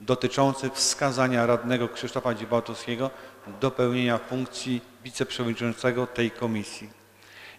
dotyczący wskazania radnego Krzysztofa Dzibatowskiego do pełnienia funkcji wiceprzewodniczącego tej komisji.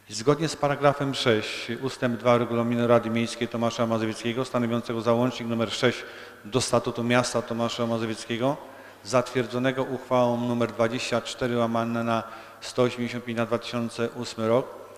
Zgodnie z paragrafem 6 ustęp 2 Regulaminu Rady Miejskiej Tomasza Mazowieckiego stanowiącego załącznik nr 6 do Statutu Miasta Tomasza Mazowieckiego zatwierdzonego uchwałą nr 24 łamane na 185 na 2008 rok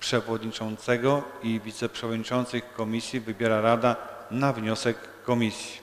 przewodniczącego i wiceprzewodniczących komisji wybiera Rada na wniosek komisji.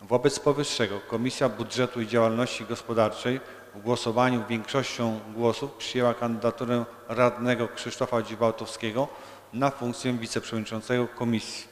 Wobec powyższego Komisja Budżetu i Działalności Gospodarczej w głosowaniu większością głosów przyjęła kandydaturę radnego Krzysztofa Dziwałtowskiego na funkcję wiceprzewodniczącego komisji.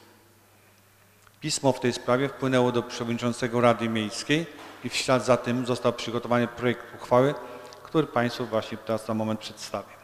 Pismo w tej sprawie wpłynęło do przewodniczącego Rady Miejskiej i w ślad za tym został przygotowany projekt uchwały, który Państwu właśnie teraz na moment przedstawię.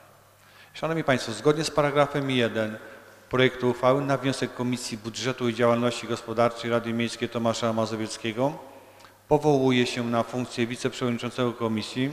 Szanowni Państwo, zgodnie z paragrafem 1 projektu uchwały na wniosek Komisji Budżetu i Działalności Gospodarczej Rady Miejskiej Tomasza Mazowieckiego powołuje się na funkcję wiceprzewodniczącego komisji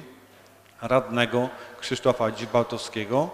radnego Krzysztofa Dzibałtowskiego.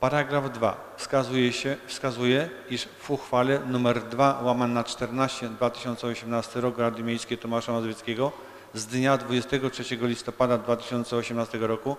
Paragraf 2 wskazuje, się, wskazuje, iż w uchwale nr 2 łamane na 14 2018 rok Rady Miejskiej Tomasza Mazowieckiego z dnia 23 listopada 2018 roku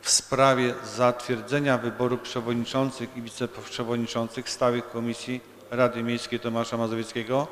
w sprawie zatwierdzenia wyboru przewodniczących i wiceprzewodniczących stałych komisji Rady Miejskiej Tomasza Mazowieckiego.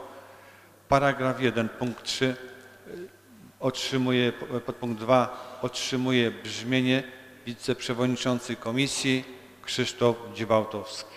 Paragraf 1 punkt 3 otrzymuje, podpunkt 2 otrzymuje brzmienie wiceprzewodniczący komisji Krzysztof Dziewałtowski.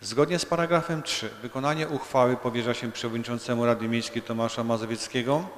Zgodnie z paragrafem 3 wykonanie uchwały powierza się przewodniczącemu Rady Miejskiej Tomasza Mazowieckiego.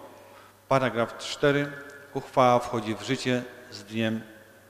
Paragraf 4 uchwała wchodzi w życie z dniem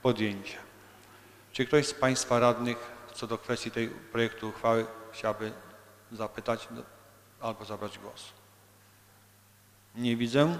podjęcia. Czy ktoś z Państwa radnych co do kwestii tej projektu uchwały chciałby zapytać no, albo zabrać głos? Nie widzę.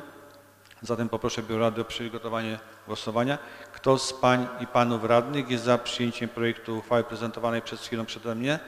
Zatem poproszę Biuro Rady o przygotowanie głosowania. Kto z Pań i Panów Radnych jest za przyjęciem projektu uchwały prezentowanej przed chwilą przede mnie?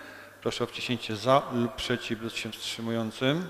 Proszę o wciśnięcie za lub przeciw lub się wstrzymującym.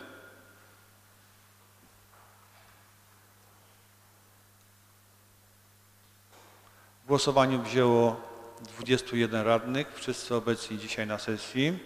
W głosowaniu wzięło 21 radnych, wszyscy obecni dzisiaj na sesji.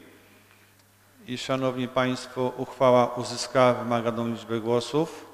I Szanowni Państwo, uchwała uzyskała wymaganą liczbę głosów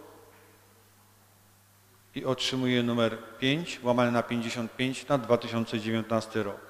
i otrzymuje numer 5, łamane na 55 na 2019 rok.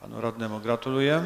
Panu radnemu gratuluję.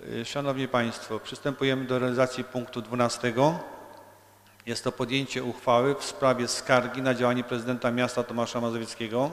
Y, Szanowni Państwo, przystępujemy do realizacji punktu 12. Jest to podjęcie uchwały w sprawie skargi na działanie prezydenta miasta Tomasza Mazowieckiego.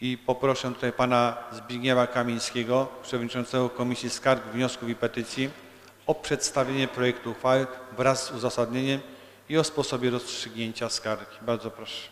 I poproszę tutaj pana Zbigniewa Kamińskiego, przewodniczącego Komisji Skarg, Wniosków i Petycji o przedstawienie projektu uchwały wraz z uzasadnieniem i o sposobie rozstrzygnięcia skargi. Bardzo proszę.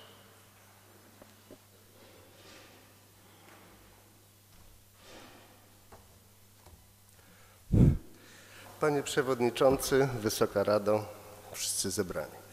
Panie Przewodniczący, Wysoka Rado, wszyscy zebrani.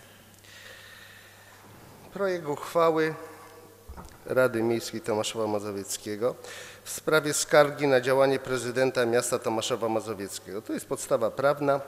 Projekt uchwały Rady Miejskiej Tomaszowa Mazowieckiego w sprawie skargi na działanie prezydenta miasta Tomaszowa Mazowieckiego. To jest podstawa prawna.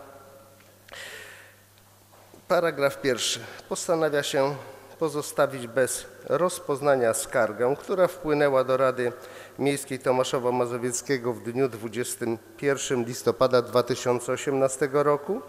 Paragraf pierwszy. Postanawia się pozostawić bez rozpoznania skargę, która wpłynęła do Rady Miejskiej Tomaszowa Mazowieckiego w dniu 21 listopada 2018 roku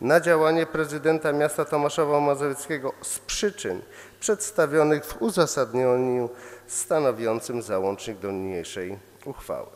na działanie prezydenta miasta Tomaszowa Mazowieckiego z przyczyn przedstawionych w uzasadnieniu stanowiącym załącznik do niniejszej uchwały.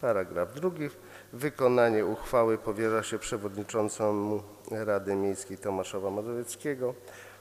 Paragraf drugi. Wykonanie uchwały powierza się przewodniczącemu Rady Miejskiej Tomaszowa Mazowieckiego.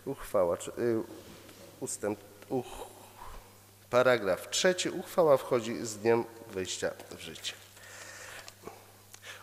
Uchwała, y, ustęp, uch, paragraf trzeci. Uchwała wchodzi z dniem wejścia w życie.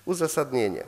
Uzasadnienie.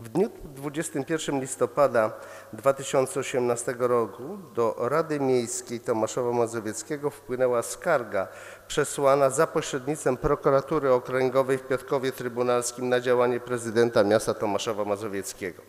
W dniu 21 listopada 2018 roku do Rady Miejskiej Tomaszowa Mazowieckiego wpłynęła skarga przesłana za pośrednictwem prokuratury okręgowej w Piotrkowie Trybunalskim na działanie prezydenta miasta Tomaszowa Mazowieckiego.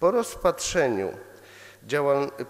Po rozpatrzeniu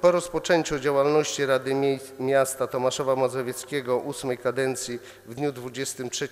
po rozpoczęciu działalności Rady Miasta Tomaszowa Mazowieckiego ósmej kadencji w dniu 23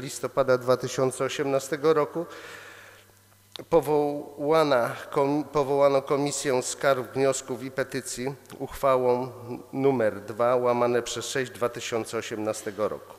listopada 2018 roku Powołana, kom, powołano Komisję Skarg, Wniosków i Petycji uchwałą nr 2 łamane przez 6 2018 roku.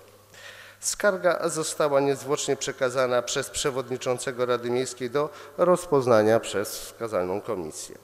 Skarga została niezwłocznie przekazana przez przewodniczącego Rady Miejskiej do rozpoznania przez wskazaną komisję.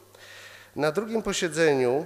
Na drugim posiedzeniu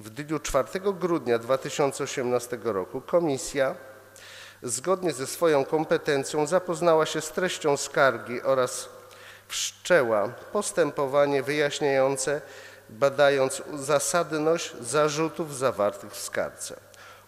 w dniu 4 grudnia 2018 roku komisja zgodnie ze swoją kompetencją zapoznała się z treścią skargi oraz wszczęła postępowanie wyjaśniające, badając zasadność zarzutów zawartych w skardze.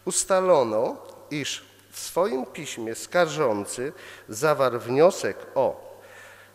Ustalono, iż w swoim piśmie skarżący zawarł wniosek o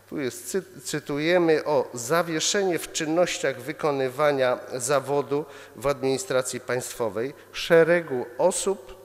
tu jest, cy, cytujemy o zawieszenie w czynnościach wykonywania zawodu w administracji państwowej szeregu osób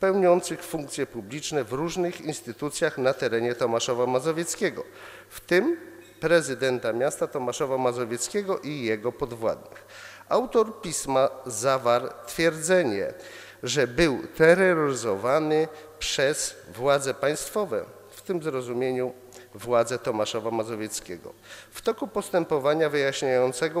pełniących funkcje publiczne w różnych instytucjach na terenie Tomaszowa Mazowieckiego, w tym prezydenta miasta Tomaszowa Mazowieckiego i jego podwładnych. Autor pisma zawarł twierdzenie, że był terroryzowany przez władze państwowe, w tym zrozumieniu władze Tomaszowa Mazowieckiego. W toku postępowania wyjaśniającego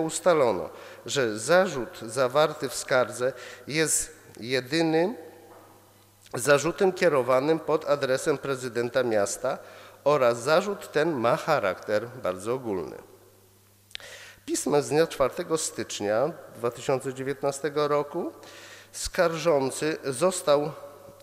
ustalono, że zarzut zawarty w skardze jest jedynym zarzutem kierowanym pod adresem prezydenta miasta oraz zarzut ten ma charakter bardzo ogólny. Pismem z dnia 4 stycznia 2019 roku skarżący został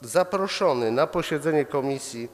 zaproszony na posiedzenie Komisji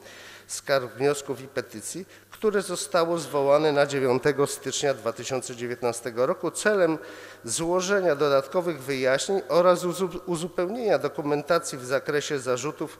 Skarg, Wniosków i Petycji, które zostało zwołane na 9 stycznia 2019 roku celem złożenia dodatkowych wyjaśnień oraz uzupełnienia dokumentacji w zakresie zarzutów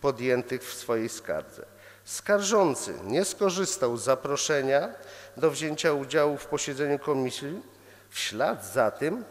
podjętych w swojej skardze. Skarżący nie skorzystał z zaproszenia do wzięcia udziału w posiedzeniu komisji. W za tym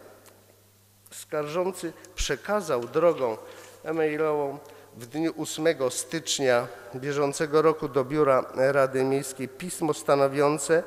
skarżący przekazał drogą e-mailową w dniu 8 stycznia bieżącego roku do Biura Rady Miejskiej pismo stanowiące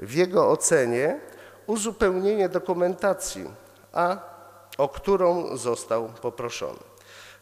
w jego ocenie uzupełnienie dokumentacji, a o którą został poproszony.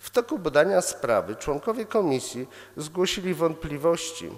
W toku badania sprawy członkowie komisji zgłosili wątpliwości,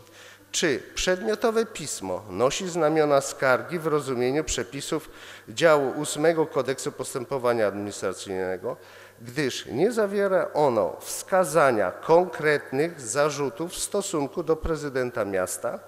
czy przedmiotowe pismo nosi znamiona skargi w rozumieniu przepisów działu 8 Kodeksu Postępowania Administracyjnego, gdyż nie zawiera ono wskazania konkretnych zarzutów w stosunku do prezydenta miasta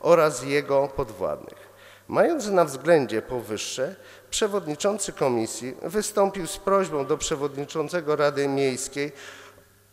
oraz jego podwładnych. Mając na względzie powyższe, przewodniczący komisji wystąpił z prośbą do przewodniczącego Rady Miejskiej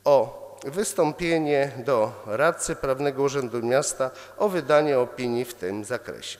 o wystąpienie do radcy prawnego Urzędu Miasta o wydanie opinii w tym zakresie.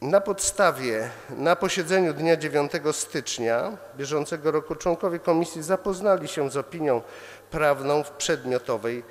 Na podstawie, na posiedzeniu dnia 9 stycznia bieżącego roku członkowie komisji zapoznali się z opinią prawną w przedmiotowej,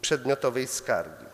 przedmiotowej skargi.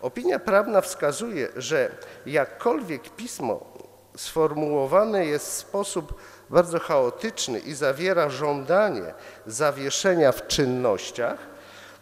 Opinia prawna wskazuje, że jakkolwiek pismo sformułowane jest w sposób bardzo chaotyczny i zawiera żądanie zawieszenia w czynnościach,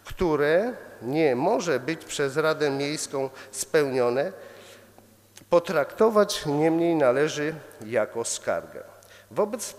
które nie może być przez Radę Miejską spełnione, potraktować niemniej należy jako skargę. Wobec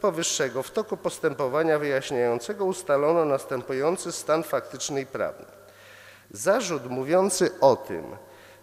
powyższego w toku postępowania wyjaśniającego ustalono następujący stan faktyczny i prawny. Zarzut mówiący o tym,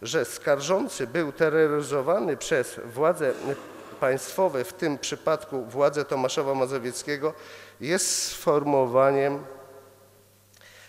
że skarżący był terroryzowany przez władze państwowe, w tym przypadku władze Tomaszowa Mazowieckiego, jest sformułowaniem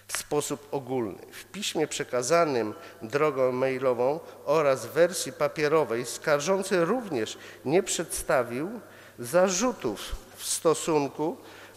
w sposób ogólny. W piśmie przekazanym drogą mailową oraz w wersji papierowej skarżący również nie przedstawił zarzutów w stosunku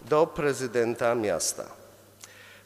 do prezydenta miasta.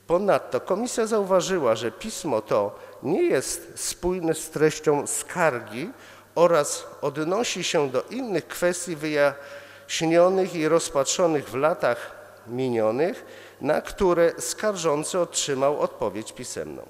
Ponadto komisja zauważyła, że pismo to nie jest spójne z treścią skargi oraz odnosi się do innych kwestii wyjaśnionych i rozpatrzonych w latach minionych, na które skarżący otrzymał odpowiedź pisemną.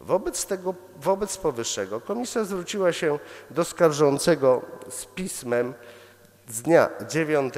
Wobec, tego, wobec powyższego komisja zwróciła się do skarżącego z pismem z dnia 9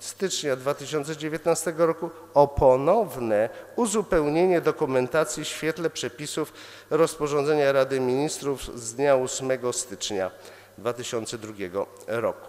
stycznia 2019 roku o ponowne uzupełnienie dokumentacji w świetle przepisów rozporządzenia Rady Ministrów z dnia 8 stycznia 2002 roku.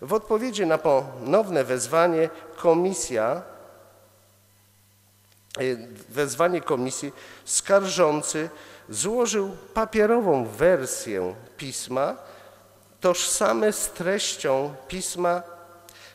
W odpowiedzi na ponowne wezwanie komisja wezwanie komisji skarżący złożył papierową wersję pisma tożsame z treścią pisma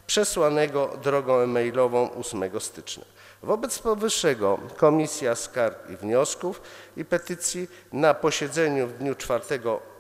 przesłanego drogą e-mailową 8 stycznia. Wobec powyższego Komisja Skarg i Wniosków i Petycji na posiedzeniu w dniu 4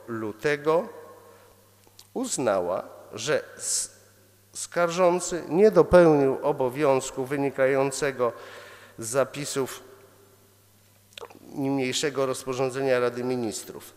lutego uznała, że Skarżący nie dopełnił obowiązku wynikającego z zapisów niniejszego rozporządzenia Rady Ministrów.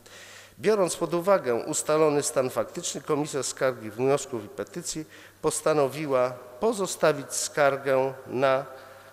Biorąc pod uwagę ustalony stan faktyczny, Komisja Skargi, Wniosków i Petycji postanowiła pozostawić skargę na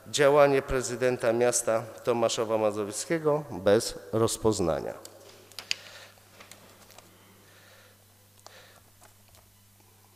działanie prezydenta miasta Tomaszowa Mazowieckiego bez rozpoznania.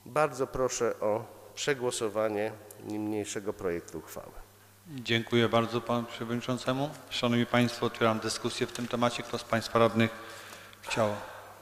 Bardzo proszę o przegłosowanie niniejszego projektu uchwały. Dziękuję bardzo panu przewodniczącemu. Szanowni państwo, otwieram dyskusję w tym temacie. Kto z państwa radnych chciał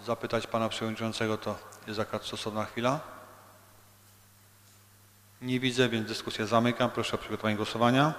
zapytać pana przewodniczącego, to jest jaka stosowna chwila. Nie widzę, więc dyskusję zamykam. Proszę o przygotowanie głosowania.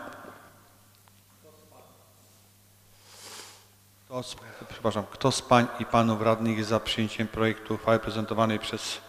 Kto z, przepraszam, kto z pań i panów radnych jest za przyjęciem projektu uchwały prezentowanej przez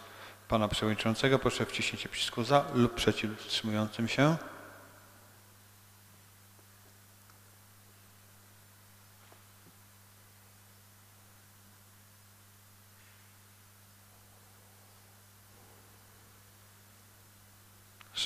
pana przewodniczącego? Proszę wciśnięcie przycisku za lub przeciw wstrzymującym się.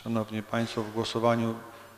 Szanowni Państwo, w głosowaniu,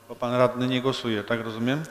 bo Pan Radny nie głosuje, tak rozumiem?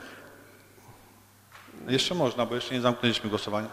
Jeszcze można, bo jeszcze nie zamknęliśmy głosowania.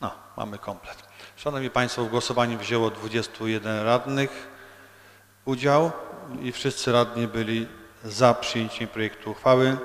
No, mamy komplet. Szanowni Państwo, w głosowaniu wzięło 21 radnych udział i wszyscy radni byli za przyjęciem projektu uchwały.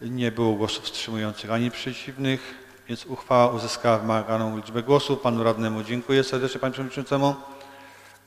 Nie było głosów wstrzymujących ani przeciwnych, więc uchwała uzyskała wymaganą liczbę głosów. Panu radnemu dziękuję serdecznie, panie przewodniczącemu.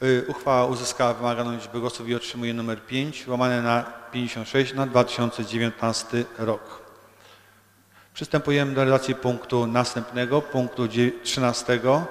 Y, Uchwała uzyskała wymaganą liczbę głosów i otrzymuje numer 5, łamane na 56 na 2019 rok. Przystępujemy do realizacji punktu następnego, punktu dzie- 13.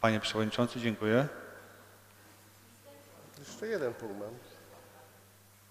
Panie Przewodniczący, dziękuję. Jeszcze jeden punkt mam.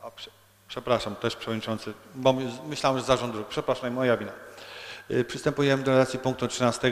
A, prze, przepraszam, też przewodniczący, bo my- myślałem, że zarząd dróg. Przepraszam, moja wina. Y, Przystępujemy do relacji punktu 13.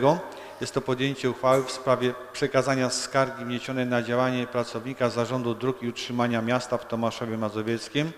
Jest to podjęcie uchwały w sprawie przekazania skargi wniesionej na działanie pracownika Zarządu Dróg i Utrzymania Miasta w Tomaszowie Mazowieckim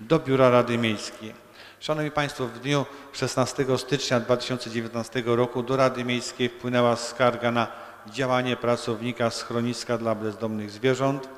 do Biura Rady Miejskiej. Szanowni Państwo, w dniu 16 stycznia 2019 roku do Rady Miejskiej wpłynęła skarga na działanie pracownika schroniska dla bezdomnych zwierząt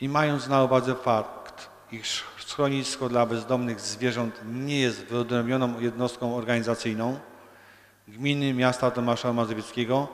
i mając na uwadze fakt, iż schronisko dla bezdomnych zwierząt nie jest wyodrębnioną jednostką organizacyjną gminy miasta Tomasza Mazowieckiego,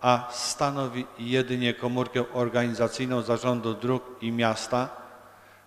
a stanowi jedynie komórkę organizacyjną Zarządu Dróg i Miasta,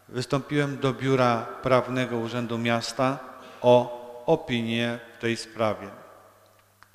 wystąpiłem do Biura Prawnego Urzędu Miasta o opinię w tej sprawie.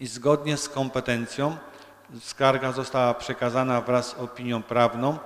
I zgodnie z kompetencją skarga została przekazana wraz z opinią prawną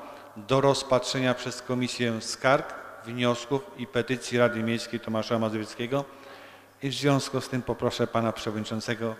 do rozpatrzenia przez Komisję Skarg, Wniosków i Petycji Rady Miejskiej Tomasza Mazowieckiego i w związku z tym poproszę Pana Przewodniczącego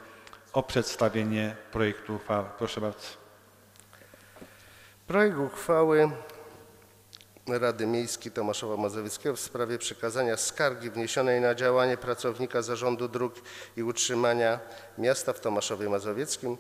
o przedstawienie projektu uchwały. Proszę bardzo. Projekt uchwały Rady Miejskiej Tomaszowa Mazowieckiego w sprawie przekazania skargi wniesionej na działanie pracownika Zarządu Dróg i Utrzymania Miasta w Tomaszowie Mazowieckim.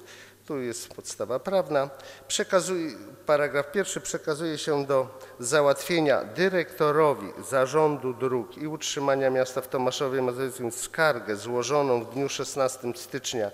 Tu jest podstawa prawna. Przekazuje, paragraf pierwszy przekazuje się do załatwienia dyrektorowi Zarządu Dróg i Utrzymania Miasta w Tomaszowie Mazowieckim skargę złożoną w dniu 16 stycznia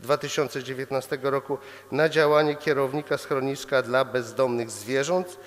2019 roku na działanie kierownika schroniska dla bezdomnych zwierząt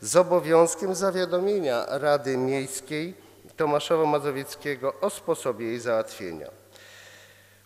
z obowiązkiem zawiadomienia Rady Miejskiej Tomaszowa Mazowieckiego o sposobie jej załatwienia.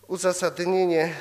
Uzasadnienie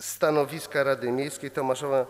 stanowiska Rady Miejskiej Tomaszowa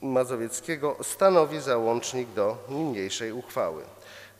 Mazowieckiego stanowi załącznik do niniejszej uchwały.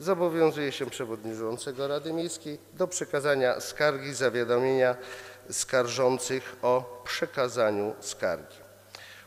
Zobowiązuje się przewodniczącego Rady Miejskiej do przekazania skargi zawiadomienia skarżących o przekazaniu skargi.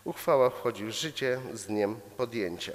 Uchwała wchodzi w życie z dniem podjęcia.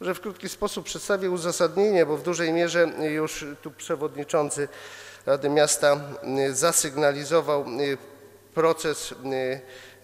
Może w krótki sposób przedstawię uzasadnienie, bo w dużej mierze już tu przewodniczący Rady Miasta zasygnalizował y, proces y,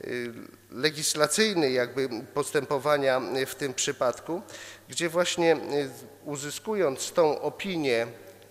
y, legislacyjny jakby postępowania w tym przypadku, gdzie właśnie y, uzyskując tą opinię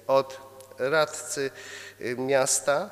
od radcy miasta,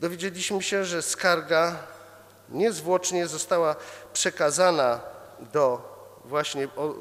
dowiedzieliśmy się, że skarga niezwłocznie została przekazana do właśnie o,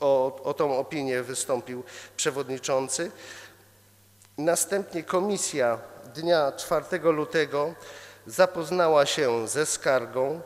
o, o tą opinię wystąpił przewodniczący. Następnie komisja dnia 4 lutego zapoznała się ze skargą.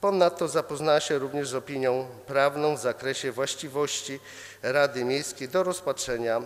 Ponadto zapoznała się również z opinią prawną w zakresie właściwości Rady Miejskiej do rozpatrzenia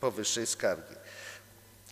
powyższej skargi.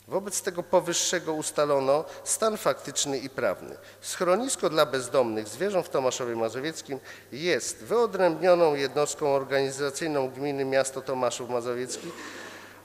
Wobec tego powyższego ustalono stan faktyczny i prawny. Schronisko dla bezdomnych zwierząt w Tomaszowie Mazowieckim jest wyodrębnioną jednostką organizacyjną gminy miasto Tomaszów Mazowiecki,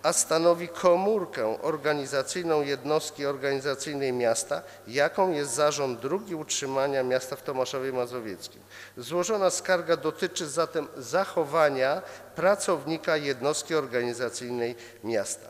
a stanowi komórkę organizacyjną jednostki organizacyjnej miasta, jaką jest Zarząd Dróg i Utrzymania Miasta w Tomaszowie Mazowieckim. Złożona skarga dotyczy zatem zachowania pracownika jednostki organizacyjnej miasta.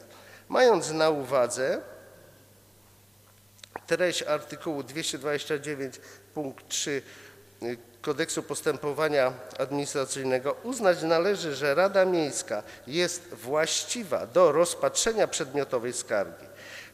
Mając na uwadze treść artykułu 229 punkt 3 Kodeksu Postępowania Administracyjnego uznać należy, że Rada Miejska jest właściwa do rozpatrzenia przedmiotowej skargi.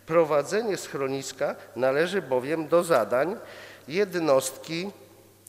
Prowadzenie schroniska należy bowiem do zadań jednostki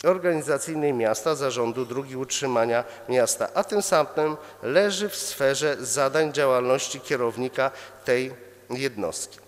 organizacyjnej miasta, zarządu dróg i utrzymania miasta, a tym samym leży w sferze zadań działalności kierownika tej jednostki.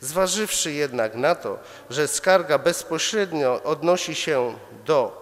Zważywszy jednak na to, że skarga bezpośrednio odnosi się do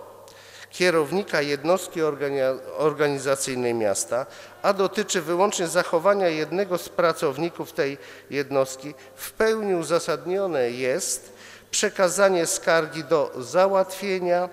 kierownika jednostki organi- organizacyjnej miasta, a dotyczy wyłącznie zachowania jednego z pracowników tej jednostki, w pełni uzasadnione jest przekazanie skargi do załatwienia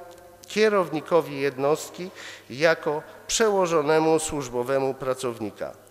kierownikowi jednostki jako przełożonemu służbowemu pracownika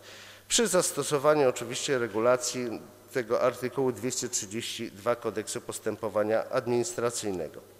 przy zastosowaniu oczywiście regulacji tego artykułu 232 Kodeksu Postępowania Administracyjnego.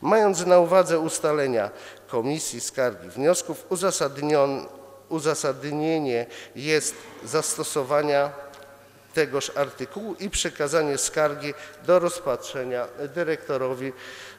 Mając na uwadze ustalenia komisji skargi wniosków, uzasadnienie jest zastosowania tegoż artykułu i przekazanie skargi do rozpatrzenia dyrektorowi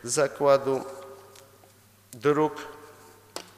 Zakładu Dróg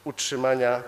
Utrzymania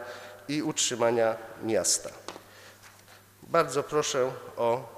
i Utrzymania Miasta. Bardzo proszę o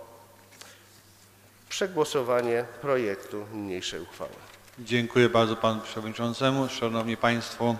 przegłosowanie projektu niniejszej uchwały. Dziękuję bardzo panu przewodniczącemu. Szanowni państwo,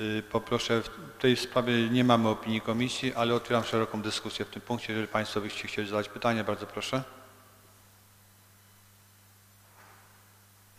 y, poproszę, w tej sprawie nie mamy opinii komisji, ale otwieram szeroką dyskusję w tym punkcie. Jeżeli państwo byście chcieli zadać pytanie, bardzo proszę.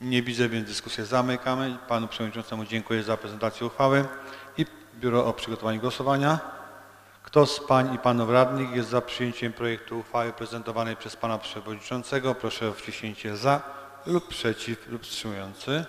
Nie widzę, więc dyskusję zamykamy. Panu przewodniczącemu dziękuję za prezentację uchwały i biuro o przygotowanie głosowania. Kto z pań i panów radnych jest za przyjęciem projektu uchwały prezentowanej przez pana przewodniczącego? Proszę o wciśnięcie za lub przeciw lub wstrzymujący.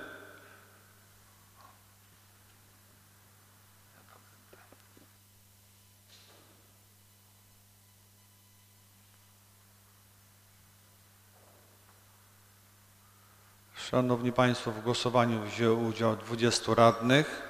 Szanowni Państwo, w głosowaniu wzięło udział 20 radnych.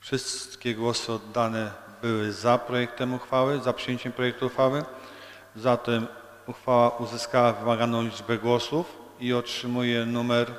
Wszystkie głosy oddane były za projektem uchwały, za przyjęciem projektu uchwały. Zatem uchwała uzyskała wymaganą liczbę głosów i otrzymuje numer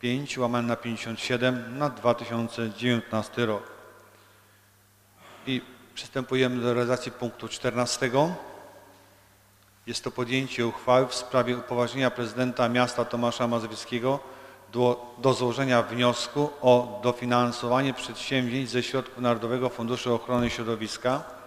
5 łamane na 57 na 2019 rok. I przystępujemy do realizacji punktu 14. Jest to podjęcie uchwały w sprawie upoważnienia prezydenta miasta Tomasza Mazowieckiego do, do złożenia wniosku o dofinansowanie przedsięwzięć ze środków Narodowego Funduszu Ochrony Środowiska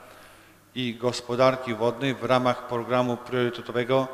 i Gospodarki Wodnej w ramach programu priorytetowego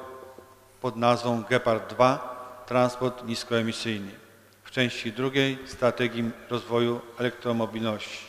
pod nazwą GEPARD 2 Transport niskoemisyjny w części drugiej Strategii Rozwoju Elektromobilności.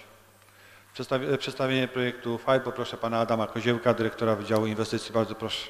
Przedstawi- Przedstawienie projektu uchwały poproszę pana Adama Koziełka, dyrektora Wydziału Inwestycji. Bardzo proszę.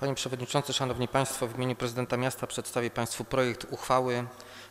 Panie Przewodniczący, Szanowni Państwo, w imieniu Prezydenta Miasta przedstawię Państwu projekt uchwały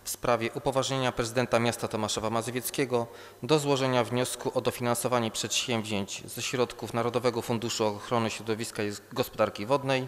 w sprawie upoważnienia Prezydenta Miasta Tomaszowa Mazowieckiego do złożenia wniosku o dofinansowanie przedsięwzięć ze środków Narodowego Funduszu Ochrony Środowiska i Gospodarki Wodnej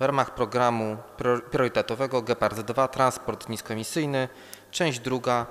w ramach programu prior- priorytetowego GEPARD 2 Transport niskoemisyjny, część druga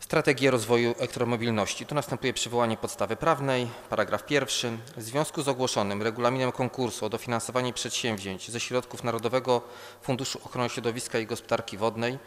Strategia rozwoju elektromobilności. Tu następuje przywołanie podstawy prawnej. Paragraf pierwszy. W związku z ogłoszonym regulaminem konkursu o dofinansowanie przedsięwzięć ze środków Narodowego Funduszu Ochrony Środowiska i Gospodarki Wodnej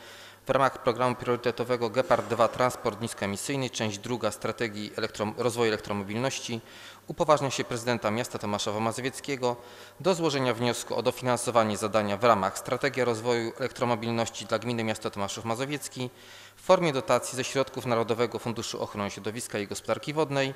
w ramach programu priorytetowego GEPARD 2 Transport niskoemisyjny, część druga strategii elektro, rozwoju elektromobilności upoważnia się prezydenta miasta Tomaszowa Mazowieckiego do złożenia wniosku o dofinansowanie zadania w ramach strategii rozwoju elektromobilności dla gminy miasta Tomaszów Mazowiecki w formie dotacji ze środków Narodowego Funduszu Ochrony Środowiska i Gospodarki Wodnej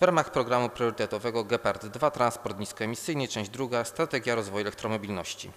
w ramach programu priorytetowego GEPARD 2 Transport niskoemisyjny, część druga strategia rozwoju elektromobilności.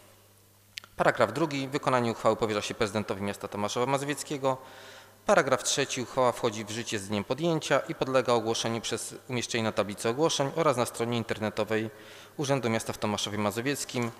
Paragraf drugi. Wykonanie uchwały powierza się prezydentowi miasta Tomaszowa Mazowieckiego. Paragraf trzeci. Uchwała wchodzi w życie z dniem podjęcia i podlega ogłoszeniu przez umieszczenie na tablicy ogłoszeń oraz na stronie internetowej Urzędu Miasta w Tomaszowie Mazowieckim.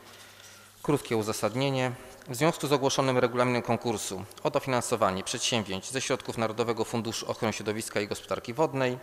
Krótkie uzasadnienie. W związku z ogłoszonym regulaminem konkursu o dofinansowanie przedsięwzięć ze środków Narodowego Funduszu Ochrony Środowiska i Gospodarki Wodnej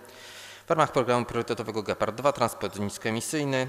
w ramach programu priorytetowego GEPARD 2 Transport niskoemisyjny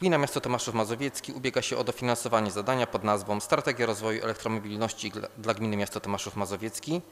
Gmina Miasto Tomaszów Mazowiecki ubiega się o dofinansowanie zadania pod nazwą Strategia rozwoju elektromobilności dla- Gminy Miasto Tomaszów Mazowiecki.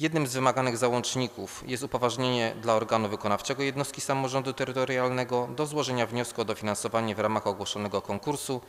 Jednym z wymaganych załączników jest upoważnienie dla organu wykonawczego jednostki samorządu terytorialnego do złożenia wniosku o dofinansowanie w ramach ogłoszonego konkursu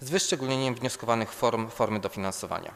z wyszczególnieniem wnioskowanych form formy dofinansowania.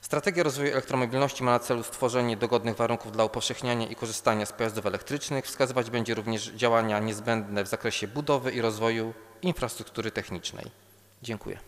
Strategia rozwoju elektromobilności ma na celu stworzenie dogodnych warunków dla upowszechniania i korzystania z pojazdów elektrycznych. Wskazywać będzie również działania niezbędne w zakresie budowy i rozwoju infrastruktury technicznej. Dziękuję.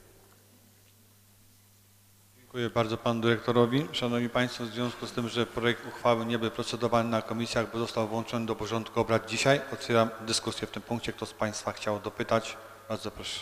Dziękuję bardzo panu dyrektorowi. Szanowni Państwo, w związku z tym, że projekt uchwały nie był procedowany na komisjach, bo został włączony do porządku obrad dzisiaj, otwieram dyskusję w tym punkcie. Kto z Państwa chciał dopytać? Bardzo proszę.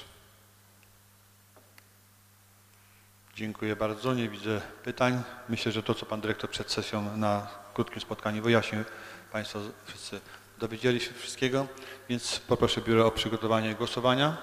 Dziękuję bardzo. Nie widzę pytań. Myślę, że to, co pan dyrektor przed sesją na krótkim spotkaniu wyjaśnił, Państwo wszyscy dowiedzieli się wszystkiego, więc poproszę biuro o przygotowanie głosowania.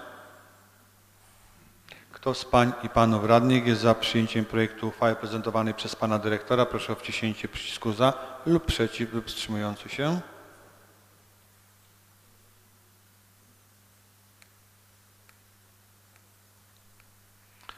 Kto z pań i panów radnych jest za przyjęciem projektu uchwały prezentowanej przez pana dyrektora? Proszę o wciśnięcie przycisku za lub przeciw lub wstrzymujący się.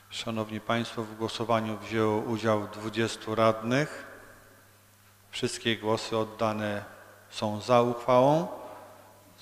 Szanowni Państwo, w głosowaniu wzięło udział 20 radnych. Wszystkie głosy oddane są za uchwałą.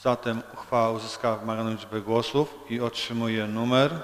Zatem uchwała uzyskała wymaganą liczbę głosów i otrzymuje numer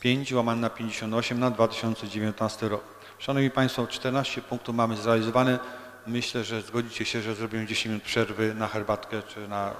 5 łamane na 58 na 2019 rok. Szanowni Państwo, 14 punktów mamy zrealizowane. Myślę, że zgodzicie się, że zrobimy 10 minut przerwy na herbatkę czy na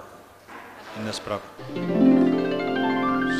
inne sprawy.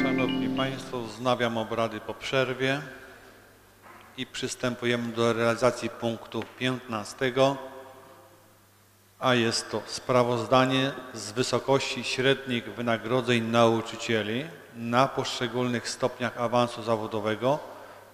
Szanowni Państwo, wznawiam obrady po przerwie i przystępujemy do realizacji punktu 15, a jest to sprawozdanie z wysokości średnich wynagrodzeń nauczycieli na poszczególnych stopniach awansu zawodowego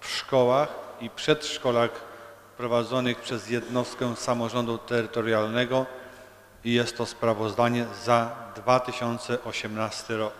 w szkołach i przedszkolach prowadzonych przez jednostkę samorządu terytorialnego i jest to sprawozdanie za 2018 rok.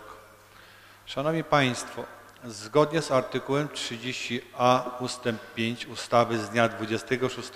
Szanowni Państwo, zgodnie z artykułem 30a ustęp 5 ustawy z dnia 26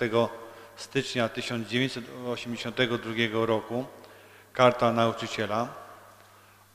stycznia 1982 roku Karta Nauczyciela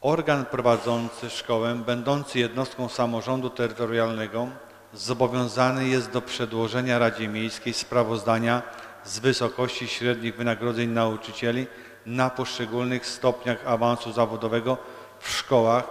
organ prowadzący szkołę będący jednostką samorządu terytorialnego zobowiązany jest do przedłożenia Radzie Miejskiej sprawozdania z wysokości średnich wynagrodzeń nauczycieli na poszczególnych stopniach awansu zawodowego w szkołach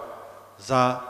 za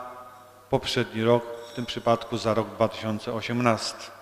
poprzedni rok, w tym przypadku za rok 2018.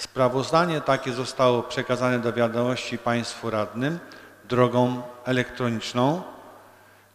Sprawozdanie takie zostało przekazane do wiadomości Państwu radnym drogą elektroniczną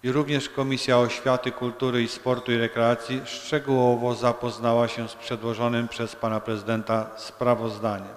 i również Komisja Oświaty, Kultury i Sportu i Rekreacji szczegółowo zapoznała się z przedłożonym przez Pana Prezydenta sprawozdaniem.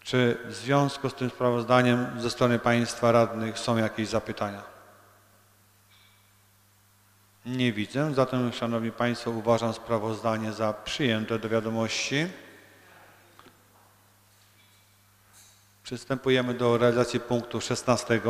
Czy w związku z tym sprawozdaniem ze strony Państwa radnych są jakieś zapytania? Nie widzę, zatem Szanowni Państwo uważam sprawozdanie za przyjęte do wiadomości. Przystępujemy do realizacji punktu 16.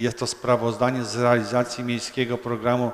Jest to sprawozdanie z realizacji Miejskiego Programu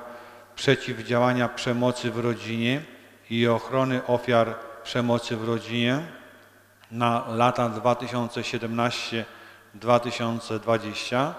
Przeciwdziałania Przemocy w Rodzinie i ochrony ofiar przemocy w rodzinie na lata 2017-2020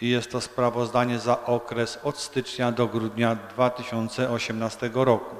i jest to sprawozdanie za okres od stycznia do grudnia 2018 roku.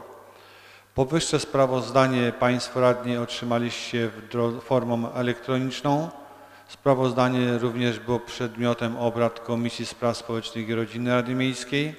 Powyższe sprawozdanie Państwo radni otrzymaliście w formą elektroniczną. Sprawozdanie również było przedmiotem obrad Komisji Spraw Społecznych i Rodziny Rady Miejskiej.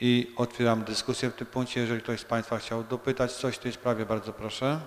I otwieram dyskusję w tym punkcie. Jeżeli ktoś z Państwa chciał dopytać coś w tej sprawie, bardzo proszę.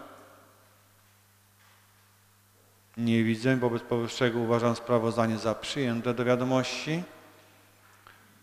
Nie widzę. Wobec powyższego uważam sprawozdanie za przyjęte do wiadomości.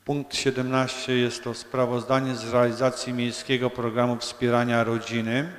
Punkt 17 jest to sprawozdanie z realizacji Miejskiego Programu Wspierania Rodziny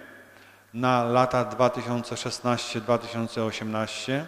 na lata 2016-2018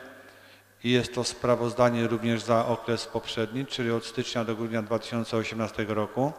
i jest to sprawozdanie również za okres poprzedni, czyli od stycznia do grudnia 2018 roku.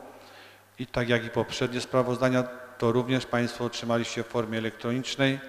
I tak jak i poprzednie sprawozdania, to również Państwo otrzymaliście w formie elektronicznej.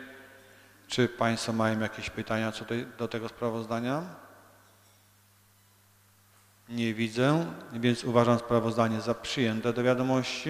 Czy Państwo mają jakieś pytania co do, tego sprawozdania? Nie widzę, więc uważam sprawozdanie za przyjęte do wiadomości.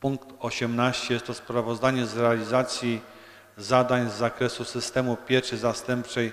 Punkt 18 jest to sprawozdanie z realizacji zadań z zakresu systemu pieczy zastępczej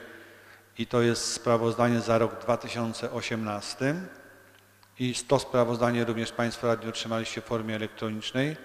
i to jest sprawozdanie za rok 2018. I to sprawozdanie również Państwo radni otrzymaliście w formie elektronicznej.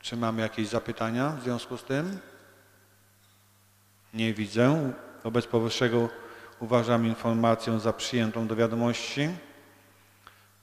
Czy mamy jakieś zapytania w związku z tym? Nie widzę. Wobec powyższego uważam informację za przyjętą do wiadomości.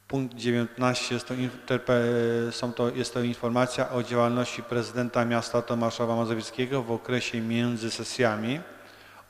Punkt 19 jest to, interpe- są to, jest to informacja o działalności prezydenta miasta Tomaszowa Mazowieckiego w okresie między sesjami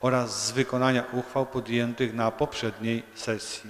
oraz z wykonania uchwał podjętych na poprzedniej sesji.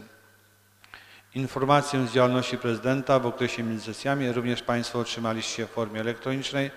Informację z działalności prezydenta w okresie między sesjami również Państwo otrzymaliście w formie elektronicznej.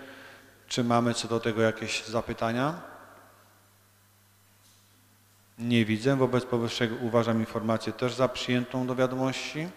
Czy mamy co do tego jakieś zapytania? Nie widzę. Wobec powyższego uważam informację też za przyjętą do wiadomości.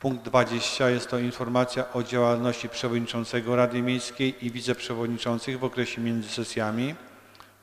Punkt 20 jest to informacja o działalności przewodniczącego Rady Miejskiej i wiceprzewodniczących w okresie między sesjami.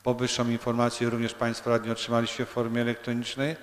Powyższą informację również Państwo radni otrzymaliście w formie elektronicznej.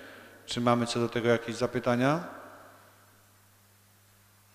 Czy mamy co do tego jakieś zapytania?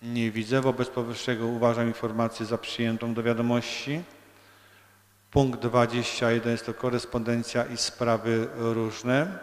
Nie widzę. Wobec powyższego uważam informację za przyjętą do wiadomości. Punkt 21 jest to korespondencja i sprawy różne.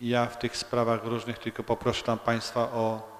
Ja w tych sprawach różnych tylko poproszę tam Państwa o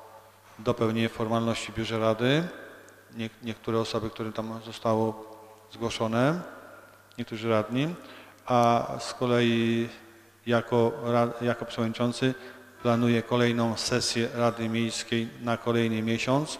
dopełnienie formalności Biurze Rady. Nie, niektóre osoby, które tam zostało zgłoszone, niektórzy radni, a z kolei jako, jako przewodniczący planuję kolejną sesję Rady Miejskiej na kolejny miesiąc,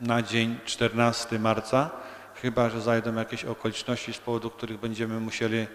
na dzień 14 marca, chyba że zajdą jakieś okoliczności, z powodu których będziemy musieli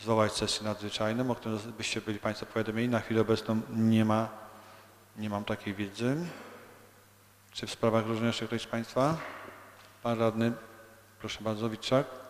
zwołać sesję nadzwyczajną, o której byście byli Państwo powiadomieni. Na chwilę obecną nie ma, nie mam takiej wiedzy. Czy w sprawach różnych jeszcze ktoś z Państwa? Pan radny, proszę bardzo, Witczak.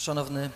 Szanowny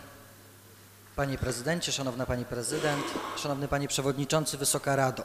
Panie Prezydencie, Szanowna Pani Prezydent, Szanowny Panie Przewodniczący, Wysoka Rado.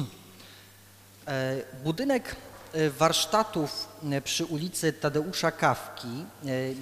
E, Budynek e, warsztatów e, przy ulicy Tadeusza Kawki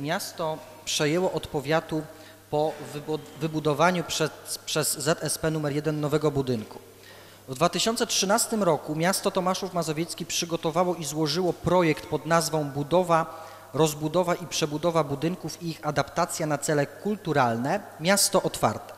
miasto przejęło od powiatu po wybu- wybudowaniu przez, przez ZSP nr 1 nowego budynku. W 2013 roku miasto Tomaszów Mazowiecki przygotowało i złożyło projekt pod nazwą Budowa, rozbudowa i przebudowa budynków i ich adaptacja na cele kulturalne Miasto Otwarte.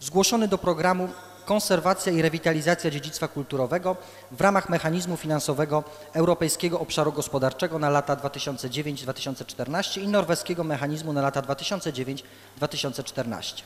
Zgłoszony do programu Konserwacja i rewitalizacja dziedzictwa kulturowego w ramach mechanizmu finansowego Europejskiego Obszaru Gospodarczego na lata 2009-2014 i norweskiego mechanizmu na lata 2009-2014.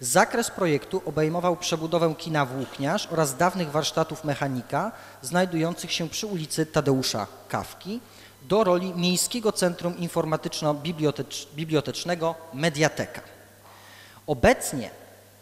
Zakres projektu obejmował przebudowę kina Włókniarz oraz dawnych warsztatów mechanika znajdujących się przy ulicy Tadeusza Kawki do roli Miejskiego Centrum Informatyczno-Bibliotecznego Mediateka. Obecnie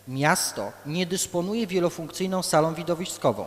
miasto nie dysponuje wielofunkcyjną salą widowiskową,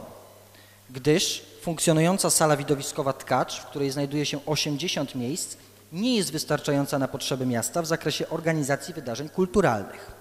gdyż funkcjonująca sala widowiskowa Tkacz, w której znajduje się 80 miejsc, nie jest wystarczająca na potrzeby miasta w zakresie organizacji wydarzeń kulturalnych.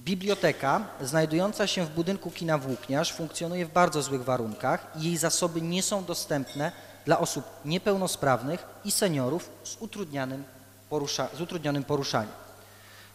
Biblioteka, znajdująca się w budynku kina Włókniarz, funkcjonuje w bardzo złych warunkach i jej zasoby nie są dostępne dla osób niepełnosprawnych i seniorów z, utrudnianym porusza, z utrudnionym poruszaniem.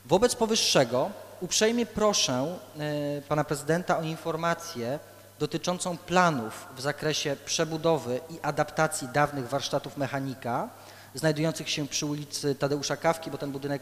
Wobec powyższego uprzejmie proszę e, pana prezydenta o informację dotyczącą planów w zakresie przebudowy i adaptacji dawnych warsztatów mechanika znajdujących się przy ulicy Tadeusza Kawki, bo ten budynek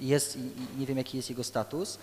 jest i, i nie wiem jaki jest jego status,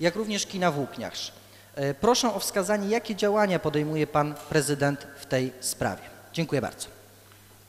jak również kina Włókniarz. E, Proszę o wskazanie, jakie działania podejmuje pan prezydent w tej sprawie. Dziękuję bardzo.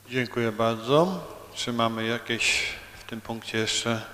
Dziękuję bardzo. Czy mamy jakieś w tym punkcie jeszcze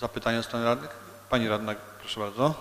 zapytania strony radnych? Pani radna, proszę bardzo.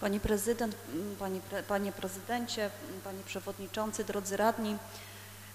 Pani Prezydent, Pani, Panie Prezydencie, Panie Przewodniczący, drodzy radni.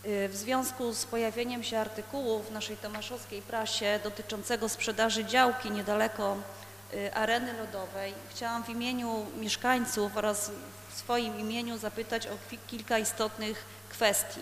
Y, W związku z pojawieniem się artykułu w naszej tomaszowskiej prasie dotyczącego sprzedaży działki niedaleko areny lodowej, chciałam w imieniu mieszkańców oraz w swoim imieniu zapytać o kilka istotnych kwestii.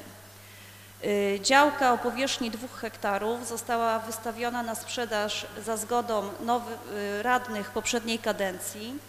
Y, Działka o powierzchni dwóch hektarów została wystawiona na sprzedaż za zgodą nowych radnych poprzedniej kadencji.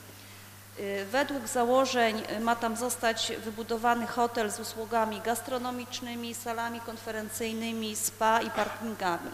Y, Według założeń y, ma tam zostać wybudowany hotel z usługami gastronomicznymi, salami konferencyjnymi, spa i parkingami.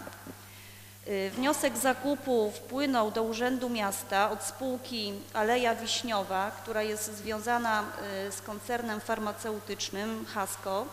Y, Wniosek zakupu wpłynął do Urzędu Miasta od spółki Aleja Wiśniowa, która jest związana y, z koncernem farmaceutycznym Hasco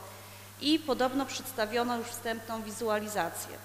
i podobno przedstawiono już wstępną wizualizację.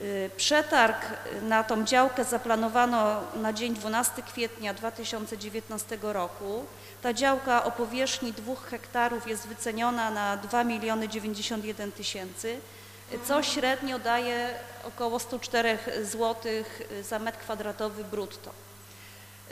Y, Przetarg na tą działkę zaplanowano na dzień 12 kwietnia 2019 roku. Ta działka o powierzchni 2 hektarów jest wyceniona na 2 miliony 91 tysięcy, co średnio daje około 104 zł za metr kwadratowy brutto.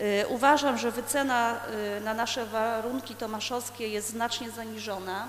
Y, Uważam, że wycena y, na nasze warunki tomaszowskie jest znacznie zaniżona,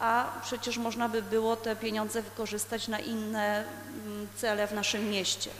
a przecież można by było te pieniądze wykorzystać na inne mm, cele w naszym mieście.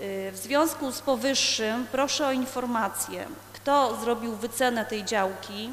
Y, W związku z powyższym proszę o informację, kto zrobił wycenę tej działki,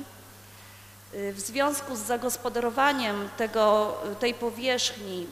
w związku z zagospodarowaniem tego, tej powierzchni,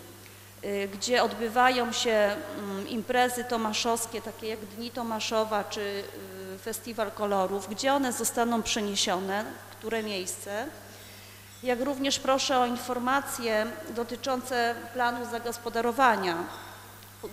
y, gdzie odbywają się mm, imprezy tomaszowskie, takie jak Dni Tomaszowa czy y, Festiwal Kolorów, gdzie one zostaną przeniesione, które miejsce, jak również proszę o informacje dotyczące planu zagospodarowania,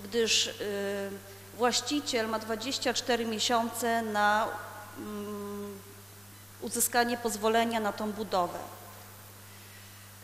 gdyż y, właściciel ma 24 miesiące na mm, uzyskanie pozwolenia na tą budowę.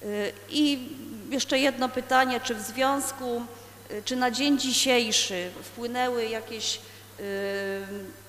Y, I jeszcze jedno pytanie, czy w związku, y, czy na dzień dzisiejszy wpłynęły jakieś y,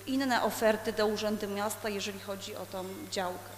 inne oferty do Urzędu Miasta, jeżeli chodzi o tą działkę?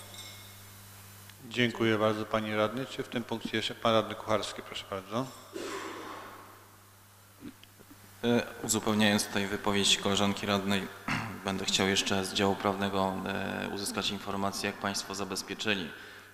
Dziękuję bardzo Pani Radny. Czy w tym punkcie jeszcze Pan Radny Kucharski, proszę bardzo. E, Uzupełniając tutaj wypowiedź koleżanki radnej, będę chciał jeszcze z działu prawnego e, uzyskać informację, jak Państwo zabezpieczyli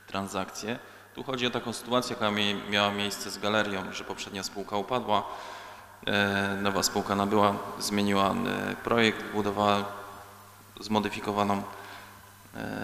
transakcję. Tu chodzi o taką sytuację, jaka miała miejsce z galerią, że poprzednia spółka upadła, e, nowa spółka nabyła, zmieniła e, projekt, budowała zmodyfikowaną,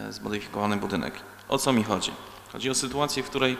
zmodyfikowany budynek. O co mi chodzi? Chodzi o sytuację, w której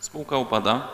spółka upada,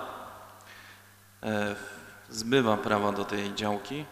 zbywa prawa do tej działki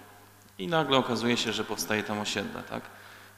i nagle okazuje się, że powstaje tam osiedle. Tak?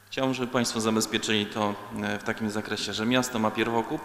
Chciałbym, żeby Państwo zabezpieczyli to e, w takim zakresie, że miasto ma pierwokup,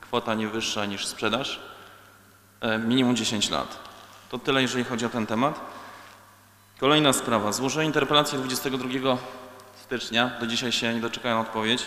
kwota nie wyższa niż sprzedaż, e, minimum 10 lat. To tyle, jeżeli chodzi o ten temat. Kolejna sprawa. Złożyłem interpelację 22 stycznia. Do dzisiaj się nie doczekałem odpowiedź.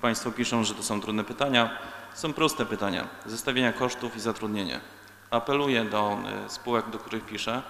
Państwo piszą, że to są trudne pytania. Są proste pytania. Zestawienia kosztów i zatrudnienie. Apeluję do y, spółek, do których piszę,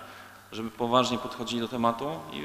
żeby poważnie podchodzili do tematu i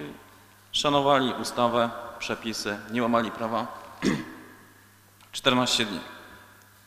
szanowali ustawę, przepisy, nie łamali prawa. 14 dni.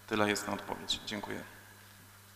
Tyle jest na odpowiedź. Dziękuję.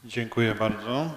Dziękuję bardzo.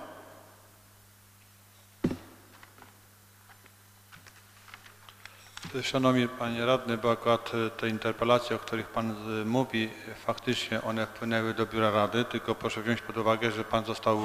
Szanowni Panie Radny, bo akurat e, te interpelacje, o których Pan e, mówi, e, faktycznie one wpłynęły do Biura Rady, tylko proszę wziąć pod uwagę, że Pan został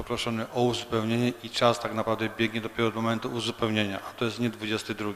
poproszony o uzupełnienie i czas tak naprawdę biegnie dopiero do momentu uzupełnienia, a to jest nie 22.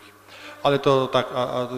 Ale to tak, a, a, y, y,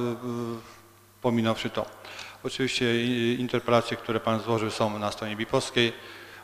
pominąwszy to. Oczywiście interpelacje, które Pan złożył są na stronie Bipowskiej.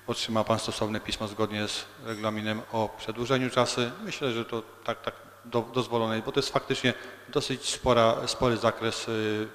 Otrzyma Pan stosowne pismo zgodnie z regulaminem o przedłużeniu czasu. Myślę, że to tak, tak do, dozwolone, bo to jest faktycznie dosyć spora, spory zakres y,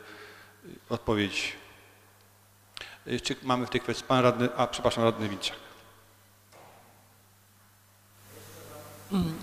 odpowiedzi. Y, Czy mamy w tej kwestii Pan Radny, a przepraszam, Radny Wilczak.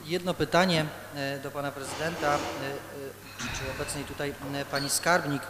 Jedno pytanie e, do Pana Prezydenta, e, e, czy obecnej tutaj Pani Skarbnik.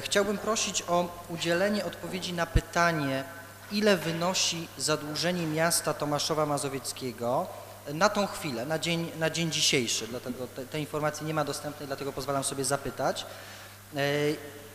Chciałbym prosić o udzielenie odpowiedzi na pytanie, ile wynosi zadłużenie miasta Tomaszowa Mazowieckiego na tą chwilę, na dzień, na dzień dzisiejszy. Dlatego te, tej informacji nie ma dostępnej, dlatego pozwalam sobie zapytać.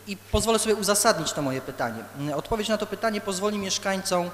I pozwolę sobie uzasadnić to moje pytanie. Odpowiedź na to pytanie pozwoli mieszkańcom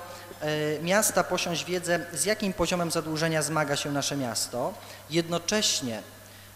miasta posiąść wiedzę, z jakim poziomem zadłużenia zmaga się nasze miasto. Jednocześnie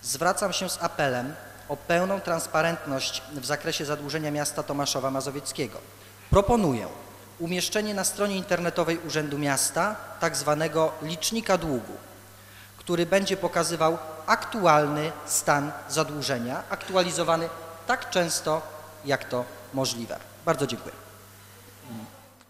zwracam się z apelem o pełną transparentność w zakresie zadłużenia miasta Tomaszowa Mazowieckiego, proponuję umieszczenie na stronie internetowej Urzędu Miasta tak zwanego licznika długu, który będzie pokazywał aktualny stan zadłużenia, aktualizowany tak często, jak to możliwe. Bardzo dziękuję.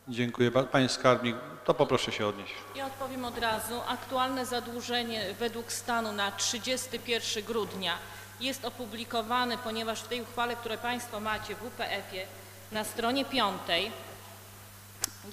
Dziękuję bardzo. Panie skarbnik, to poproszę się odnieść. Ja odpowiem od razu. Aktualne zadłużenie według stanu na 31 grudnia jest opublikowane, ponieważ w tej uchwale, które Państwo macie w UPF-ie na stronie 5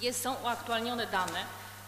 jest, są uaktualnione dane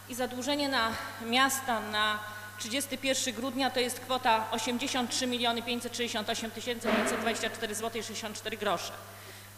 i zadłużenie na miasta na 31 grudnia to jest kwota 83 568 524 zł 64 grosze.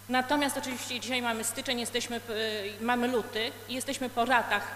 Natomiast oczywiście dzisiaj mamy styczeń, jesteśmy, y, mamy luty i jesteśmy po ratach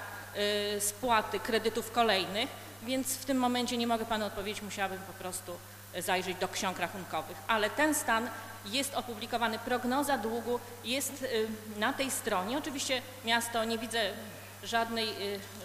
y, spłaty kredytów kolejnych, więc w tym momencie nie mogę Panu odpowiedzieć, musiałabym po prostu zajrzeć do ksiąg rachunkowych. Ale ten stan jest opublikowany, prognoza długu jest y, na tej stronie. Oczywiście miasto, nie widzę żadnej,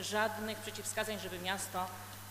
żadnych przeciwwskazań, żeby miasto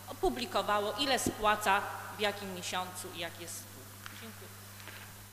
opublikowało, ile spłaca, w jakim miesiącu i jak jest.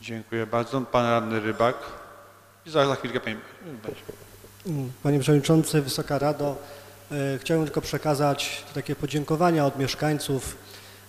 Dziękuję bardzo. Pan radny Rybak. I za, za chwilkę pani będzie. Panie Przewodniczący, Wysoka Rado, e, chciałbym tylko przekazać takie podziękowania od mieszkańców,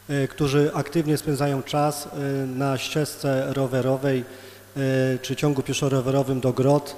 e, którzy aktywnie spędzają czas e, na ścieżce rowerowej czy ciągu pieszo-rowerowym do Grot.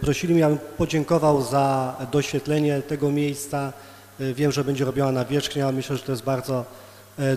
Prosili mnie, abym podziękował za doświetlenie tego miejsca. Wiem, że będzie robiona nawierzchnia, myślę, że to jest bardzo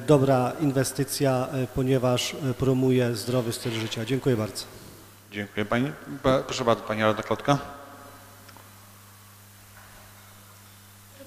dobra inwestycja, ponieważ promuje zdrowy styl życia. Dziękuję bardzo. Dziękuję pani. Proszę bardzo, pani radna Klotka.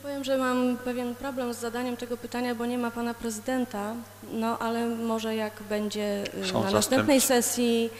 Powiem, że mam pewien problem z zadaniem tego pytania, bo nie ma pana prezydenta, no ale może jak będzie y, Są na następnej zastępcy. sesji,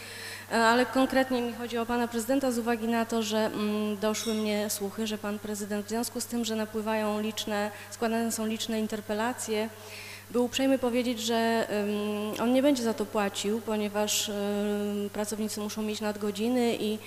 e, ale konkretnie mi chodzi o pana prezydenta z uwagi na to, że mm, doszły mnie słuchy, że pan prezydent w związku z tym, że napływają liczne, składane są liczne interpelacje, był uprzejmy powiedzieć, że on nie będzie za to płacił, ponieważ pracownicy muszą mieć nadgodziny i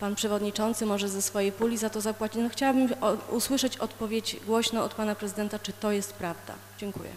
pan przewodniczący może ze swojej puli za to zapłacić. No, chciałabym usłyszeć odpowiedź głośno od pana prezydenta, czy to jest prawda. Dziękuję.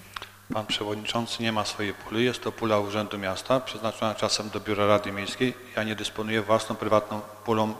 Pan przewodniczący nie ma swojej puli. Jest to pula Urzędu Miasta, przeznaczona czasem do Biura Rady Miejskiej. Ja nie dysponuję własną, prywatną pulą.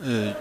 Y,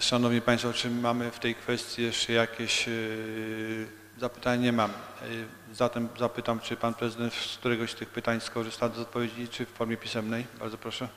Szanowni Państwo, czy mamy w tej kwestii jeszcze jakieś y, zapytania? Nie mam. Y, Zatem zapytam, czy Pan Prezydent z któregoś z tych pytań skorzysta z odpowiedzi, czy w formie pisemnej? Bardzo proszę.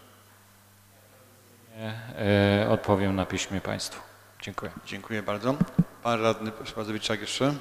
E, Odpowiem na piśmie Państwu. Dziękuję. Dziękuję bardzo. Pan Radny Szwadzowicz-Czak jeszcze.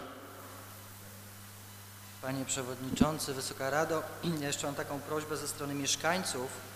Panie Przewodniczący, Wysoka Rado, ja jeszcze mam taką prośbę ze strony mieszkańców, e,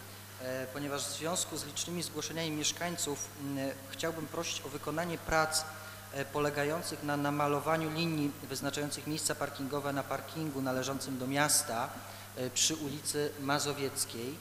ponieważ w związku z licznymi zgłoszeniami mieszkańców m, chciałbym prosić o wykonanie prac e, polegających na namalowaniu linii wyznaczających miejsca parkingowe na parkingu należącym do miasta e, przy ulicy Mazowieckiej.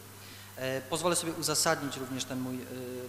E, Pozwolę sobie uzasadnić również e,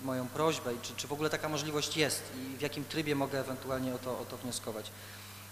moją prośbę i czy, czy w ogóle taka możliwość jest i w jakim trybie mogę ewentualnie o to, o to wnioskować.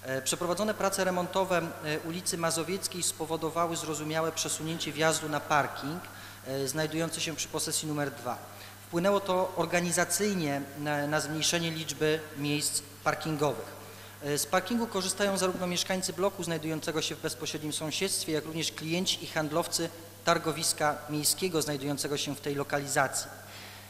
E, Przeprowadzone prace remontowe e, ulicy Mazowieckiej spowodowały zrozumiałe przesunięcie wjazdu na parking e, znajdujący się przy posesji numer 2. Wpłynęło to organizacyjnie na, na zmniejszenie liczby miejsc parkingowych. E, Z parkingu korzystają zarówno mieszkańcy bloku znajdującego się w bezpośrednim sąsiedztwie, jak również klienci i handlowcy targowiska miejskiego znajdującego się w tej lokalizacji.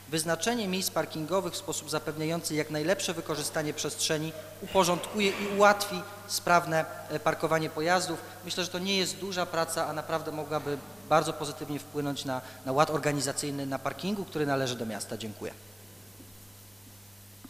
Wyznaczenie miejsc parkingowych w sposób zapewniający jak najlepsze wykorzystanie przestrzeni uporządkuje i ułatwi sprawne e, parkowanie pojazdów. Myślę, że to nie jest duża praca, a naprawdę mogłaby bardzo pozytywnie wpłynąć na, na ład organizacyjny na parkingu, który należy do miasta. Dziękuję.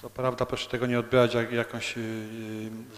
Co prawda proszę tego nie odbierać jak, jakąś yy,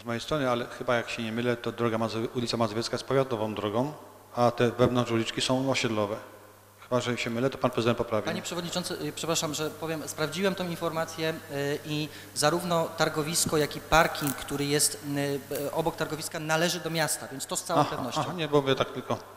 z mojej strony, ale chyba jak się nie mylę, to droga Mazowie, ulica Mazowiecka jest powiatową drogą, a te wewnątrz uliczki są osiedlowe. Chyba, że się mylę, to pan prezydent poprawi. Panie Przewodniczący, y, przepraszam, że powiem, sprawdziłem tą informację y, i zarówno targowisko, jak i parking, który jest obok targowiska należy do miasta, więc to z całą Aha, pewnością. aha, nie, bo tak tylko.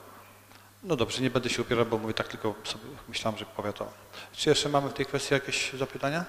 No dobrze, nie będę się upierał, bo mówię tak tylko sobie myślałem, że powiatowo. Czy jeszcze mamy w tej kwestii jakieś zapytania?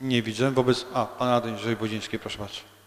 Nie widzę. Wobec. A, pan Radny Andrzej Wodziński, proszę bardzo.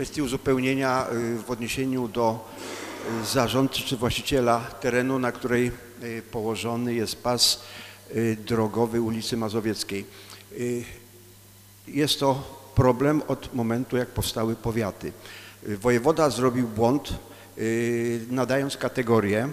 kwestii uzupełnienia y, w odniesieniu do y, zarządcy czy właściciela terenu, na której y, położony jest pas drogowy ulicy Mazowieckiej. Jest to problem od momentu, jak powstały powiaty. Y, Wojewoda zrobił błąd, y, nadając kategorię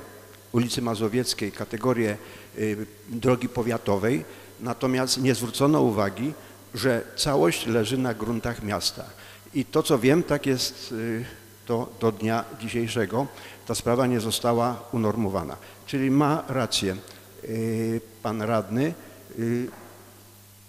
ulicy Mazowieckiej, kategorię y, drogi powiatowej, natomiast nie zwrócono uwagi, że całość leży na gruntach miasta. I to, co wiem, tak jest y, do, dnia dzisiejszego. Ta sprawa nie została unormowana. Czyli ma rację pan radny,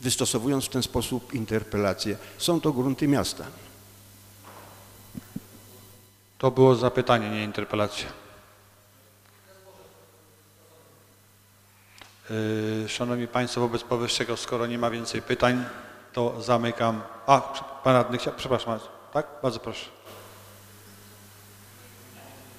wystosowując w ten sposób interpelację. Są to grunty miasta. To było zapytanie, nie interpelacja. Yy, Szanowni Państwo, wobec powyższego, skoro nie ma więcej pytań, to zamykam. A, pan radny przepraszam, tak? Bardzo proszę.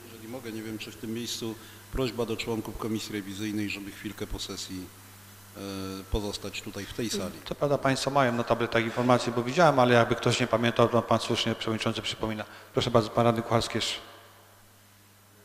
Jeżeli mogę, nie wiem czy w tym miejscu prośba do członków komisji rewizyjnej, żeby chwilkę po sesji pozostać tutaj w tej sali. Co prawda Państwo mają na tabletach informacje, bo widziałem, ale jakby ktoś nie pamiętał, to Pan słusznie Przewodniczący przypomina. Proszę bardzo, Pan Radny Kucharski jeszcze.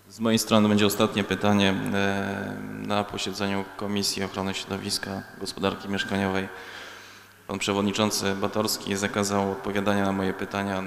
Z mojej strony będzie ostatnie pytanie. E, Na posiedzeniu Komisji Ochrony Środowiska, Gospodarki Mieszkaniowej pan przewodniczący Batorski zakazał odpowiadania na moje pytania e,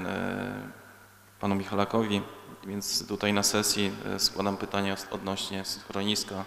panu Michalakowi, więc tutaj na sesji e, składam pytanie odnośnie schroniska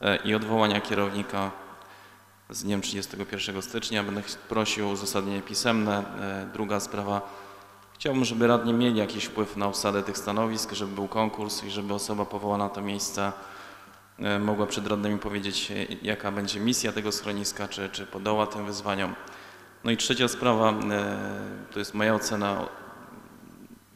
e, i odwołania kierownika z dniem 31 stycznia. Będę prosił o uzasadnienie pisemne. E, Druga sprawa. Chciałbym, żeby radni mieli jakiś wpływ na obsadę tych stanowisk, żeby był konkurs i żeby osoba powołana na to miejsce e, mogła przed radnymi powiedzieć, e, jaka będzie misja tego schroniska, czy, czy podoła tym wyzwaniom. No i trzecia sprawa, to jest moja ocena.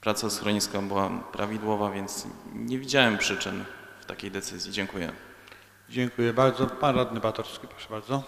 Praca schroniska była prawidłowa, więc nie widziałem przyczyn w takiej decyzji. Dziękuję. Dziękuję bardzo. Pan Radny Batorski, proszę bardzo.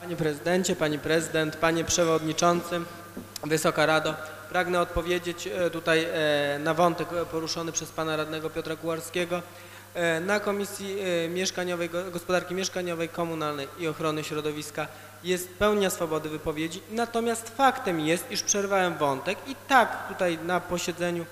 Panie prezydencie, pani prezydent, panie przewodniczący, Wysoka Rado, pragnę odpowiedzieć e, tutaj e, na wątek poruszony przez pana radnego Piotra Kułarskiego. E, Na Komisji Mieszkaniowej, Go- Gospodarki Mieszkaniowej, Komunalnej i Ochrony Środowiska jest pełnia swobody wypowiedzi, natomiast faktem jest, iż przerwałem wątek i tak tutaj na posiedzeniu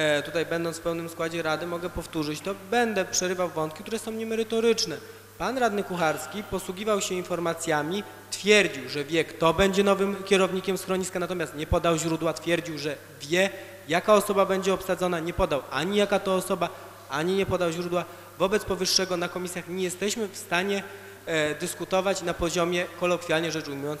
tutaj będąc w pełnym składzie Rady, mogę powtórzyć to, będę przerywał wątki, które są niemerytoryczne. Pan radny Kucharski posługiwał się informacjami, twierdził, że wie, kto będzie nowym kierownikiem schroniska, natomiast nie podał źródła, twierdził, że wie, jaka osoba będzie obsadzona, nie podał ani jaka to osoba, ani nie podał źródła. Wobec powyższego na komisjach nie jesteśmy w stanie e, dyskutować na poziomie, kolokwialnie rzecz ujmując,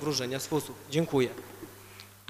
wróżenia z fusów. Dziękuję.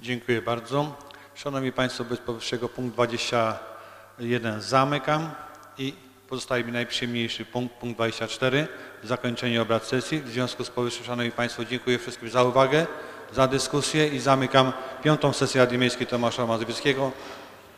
Dziękuję bardzo. Szanowni Państwo, bez powyższego punkt 21 zamykam i pozostaje mi najprzyjemniejszy punkt, punkt 24, zakończenie obrad sesji. W związku z powyższym, Szanowni Państwo, dziękuję wszystkim za uwagę, za dyskusję i zamykam piątą sesję Rady Miejskiej Tomasza Mazowieckiego.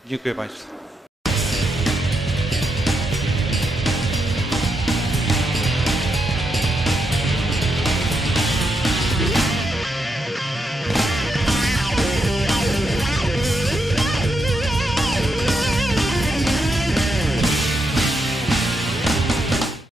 Dziękuję Państwu.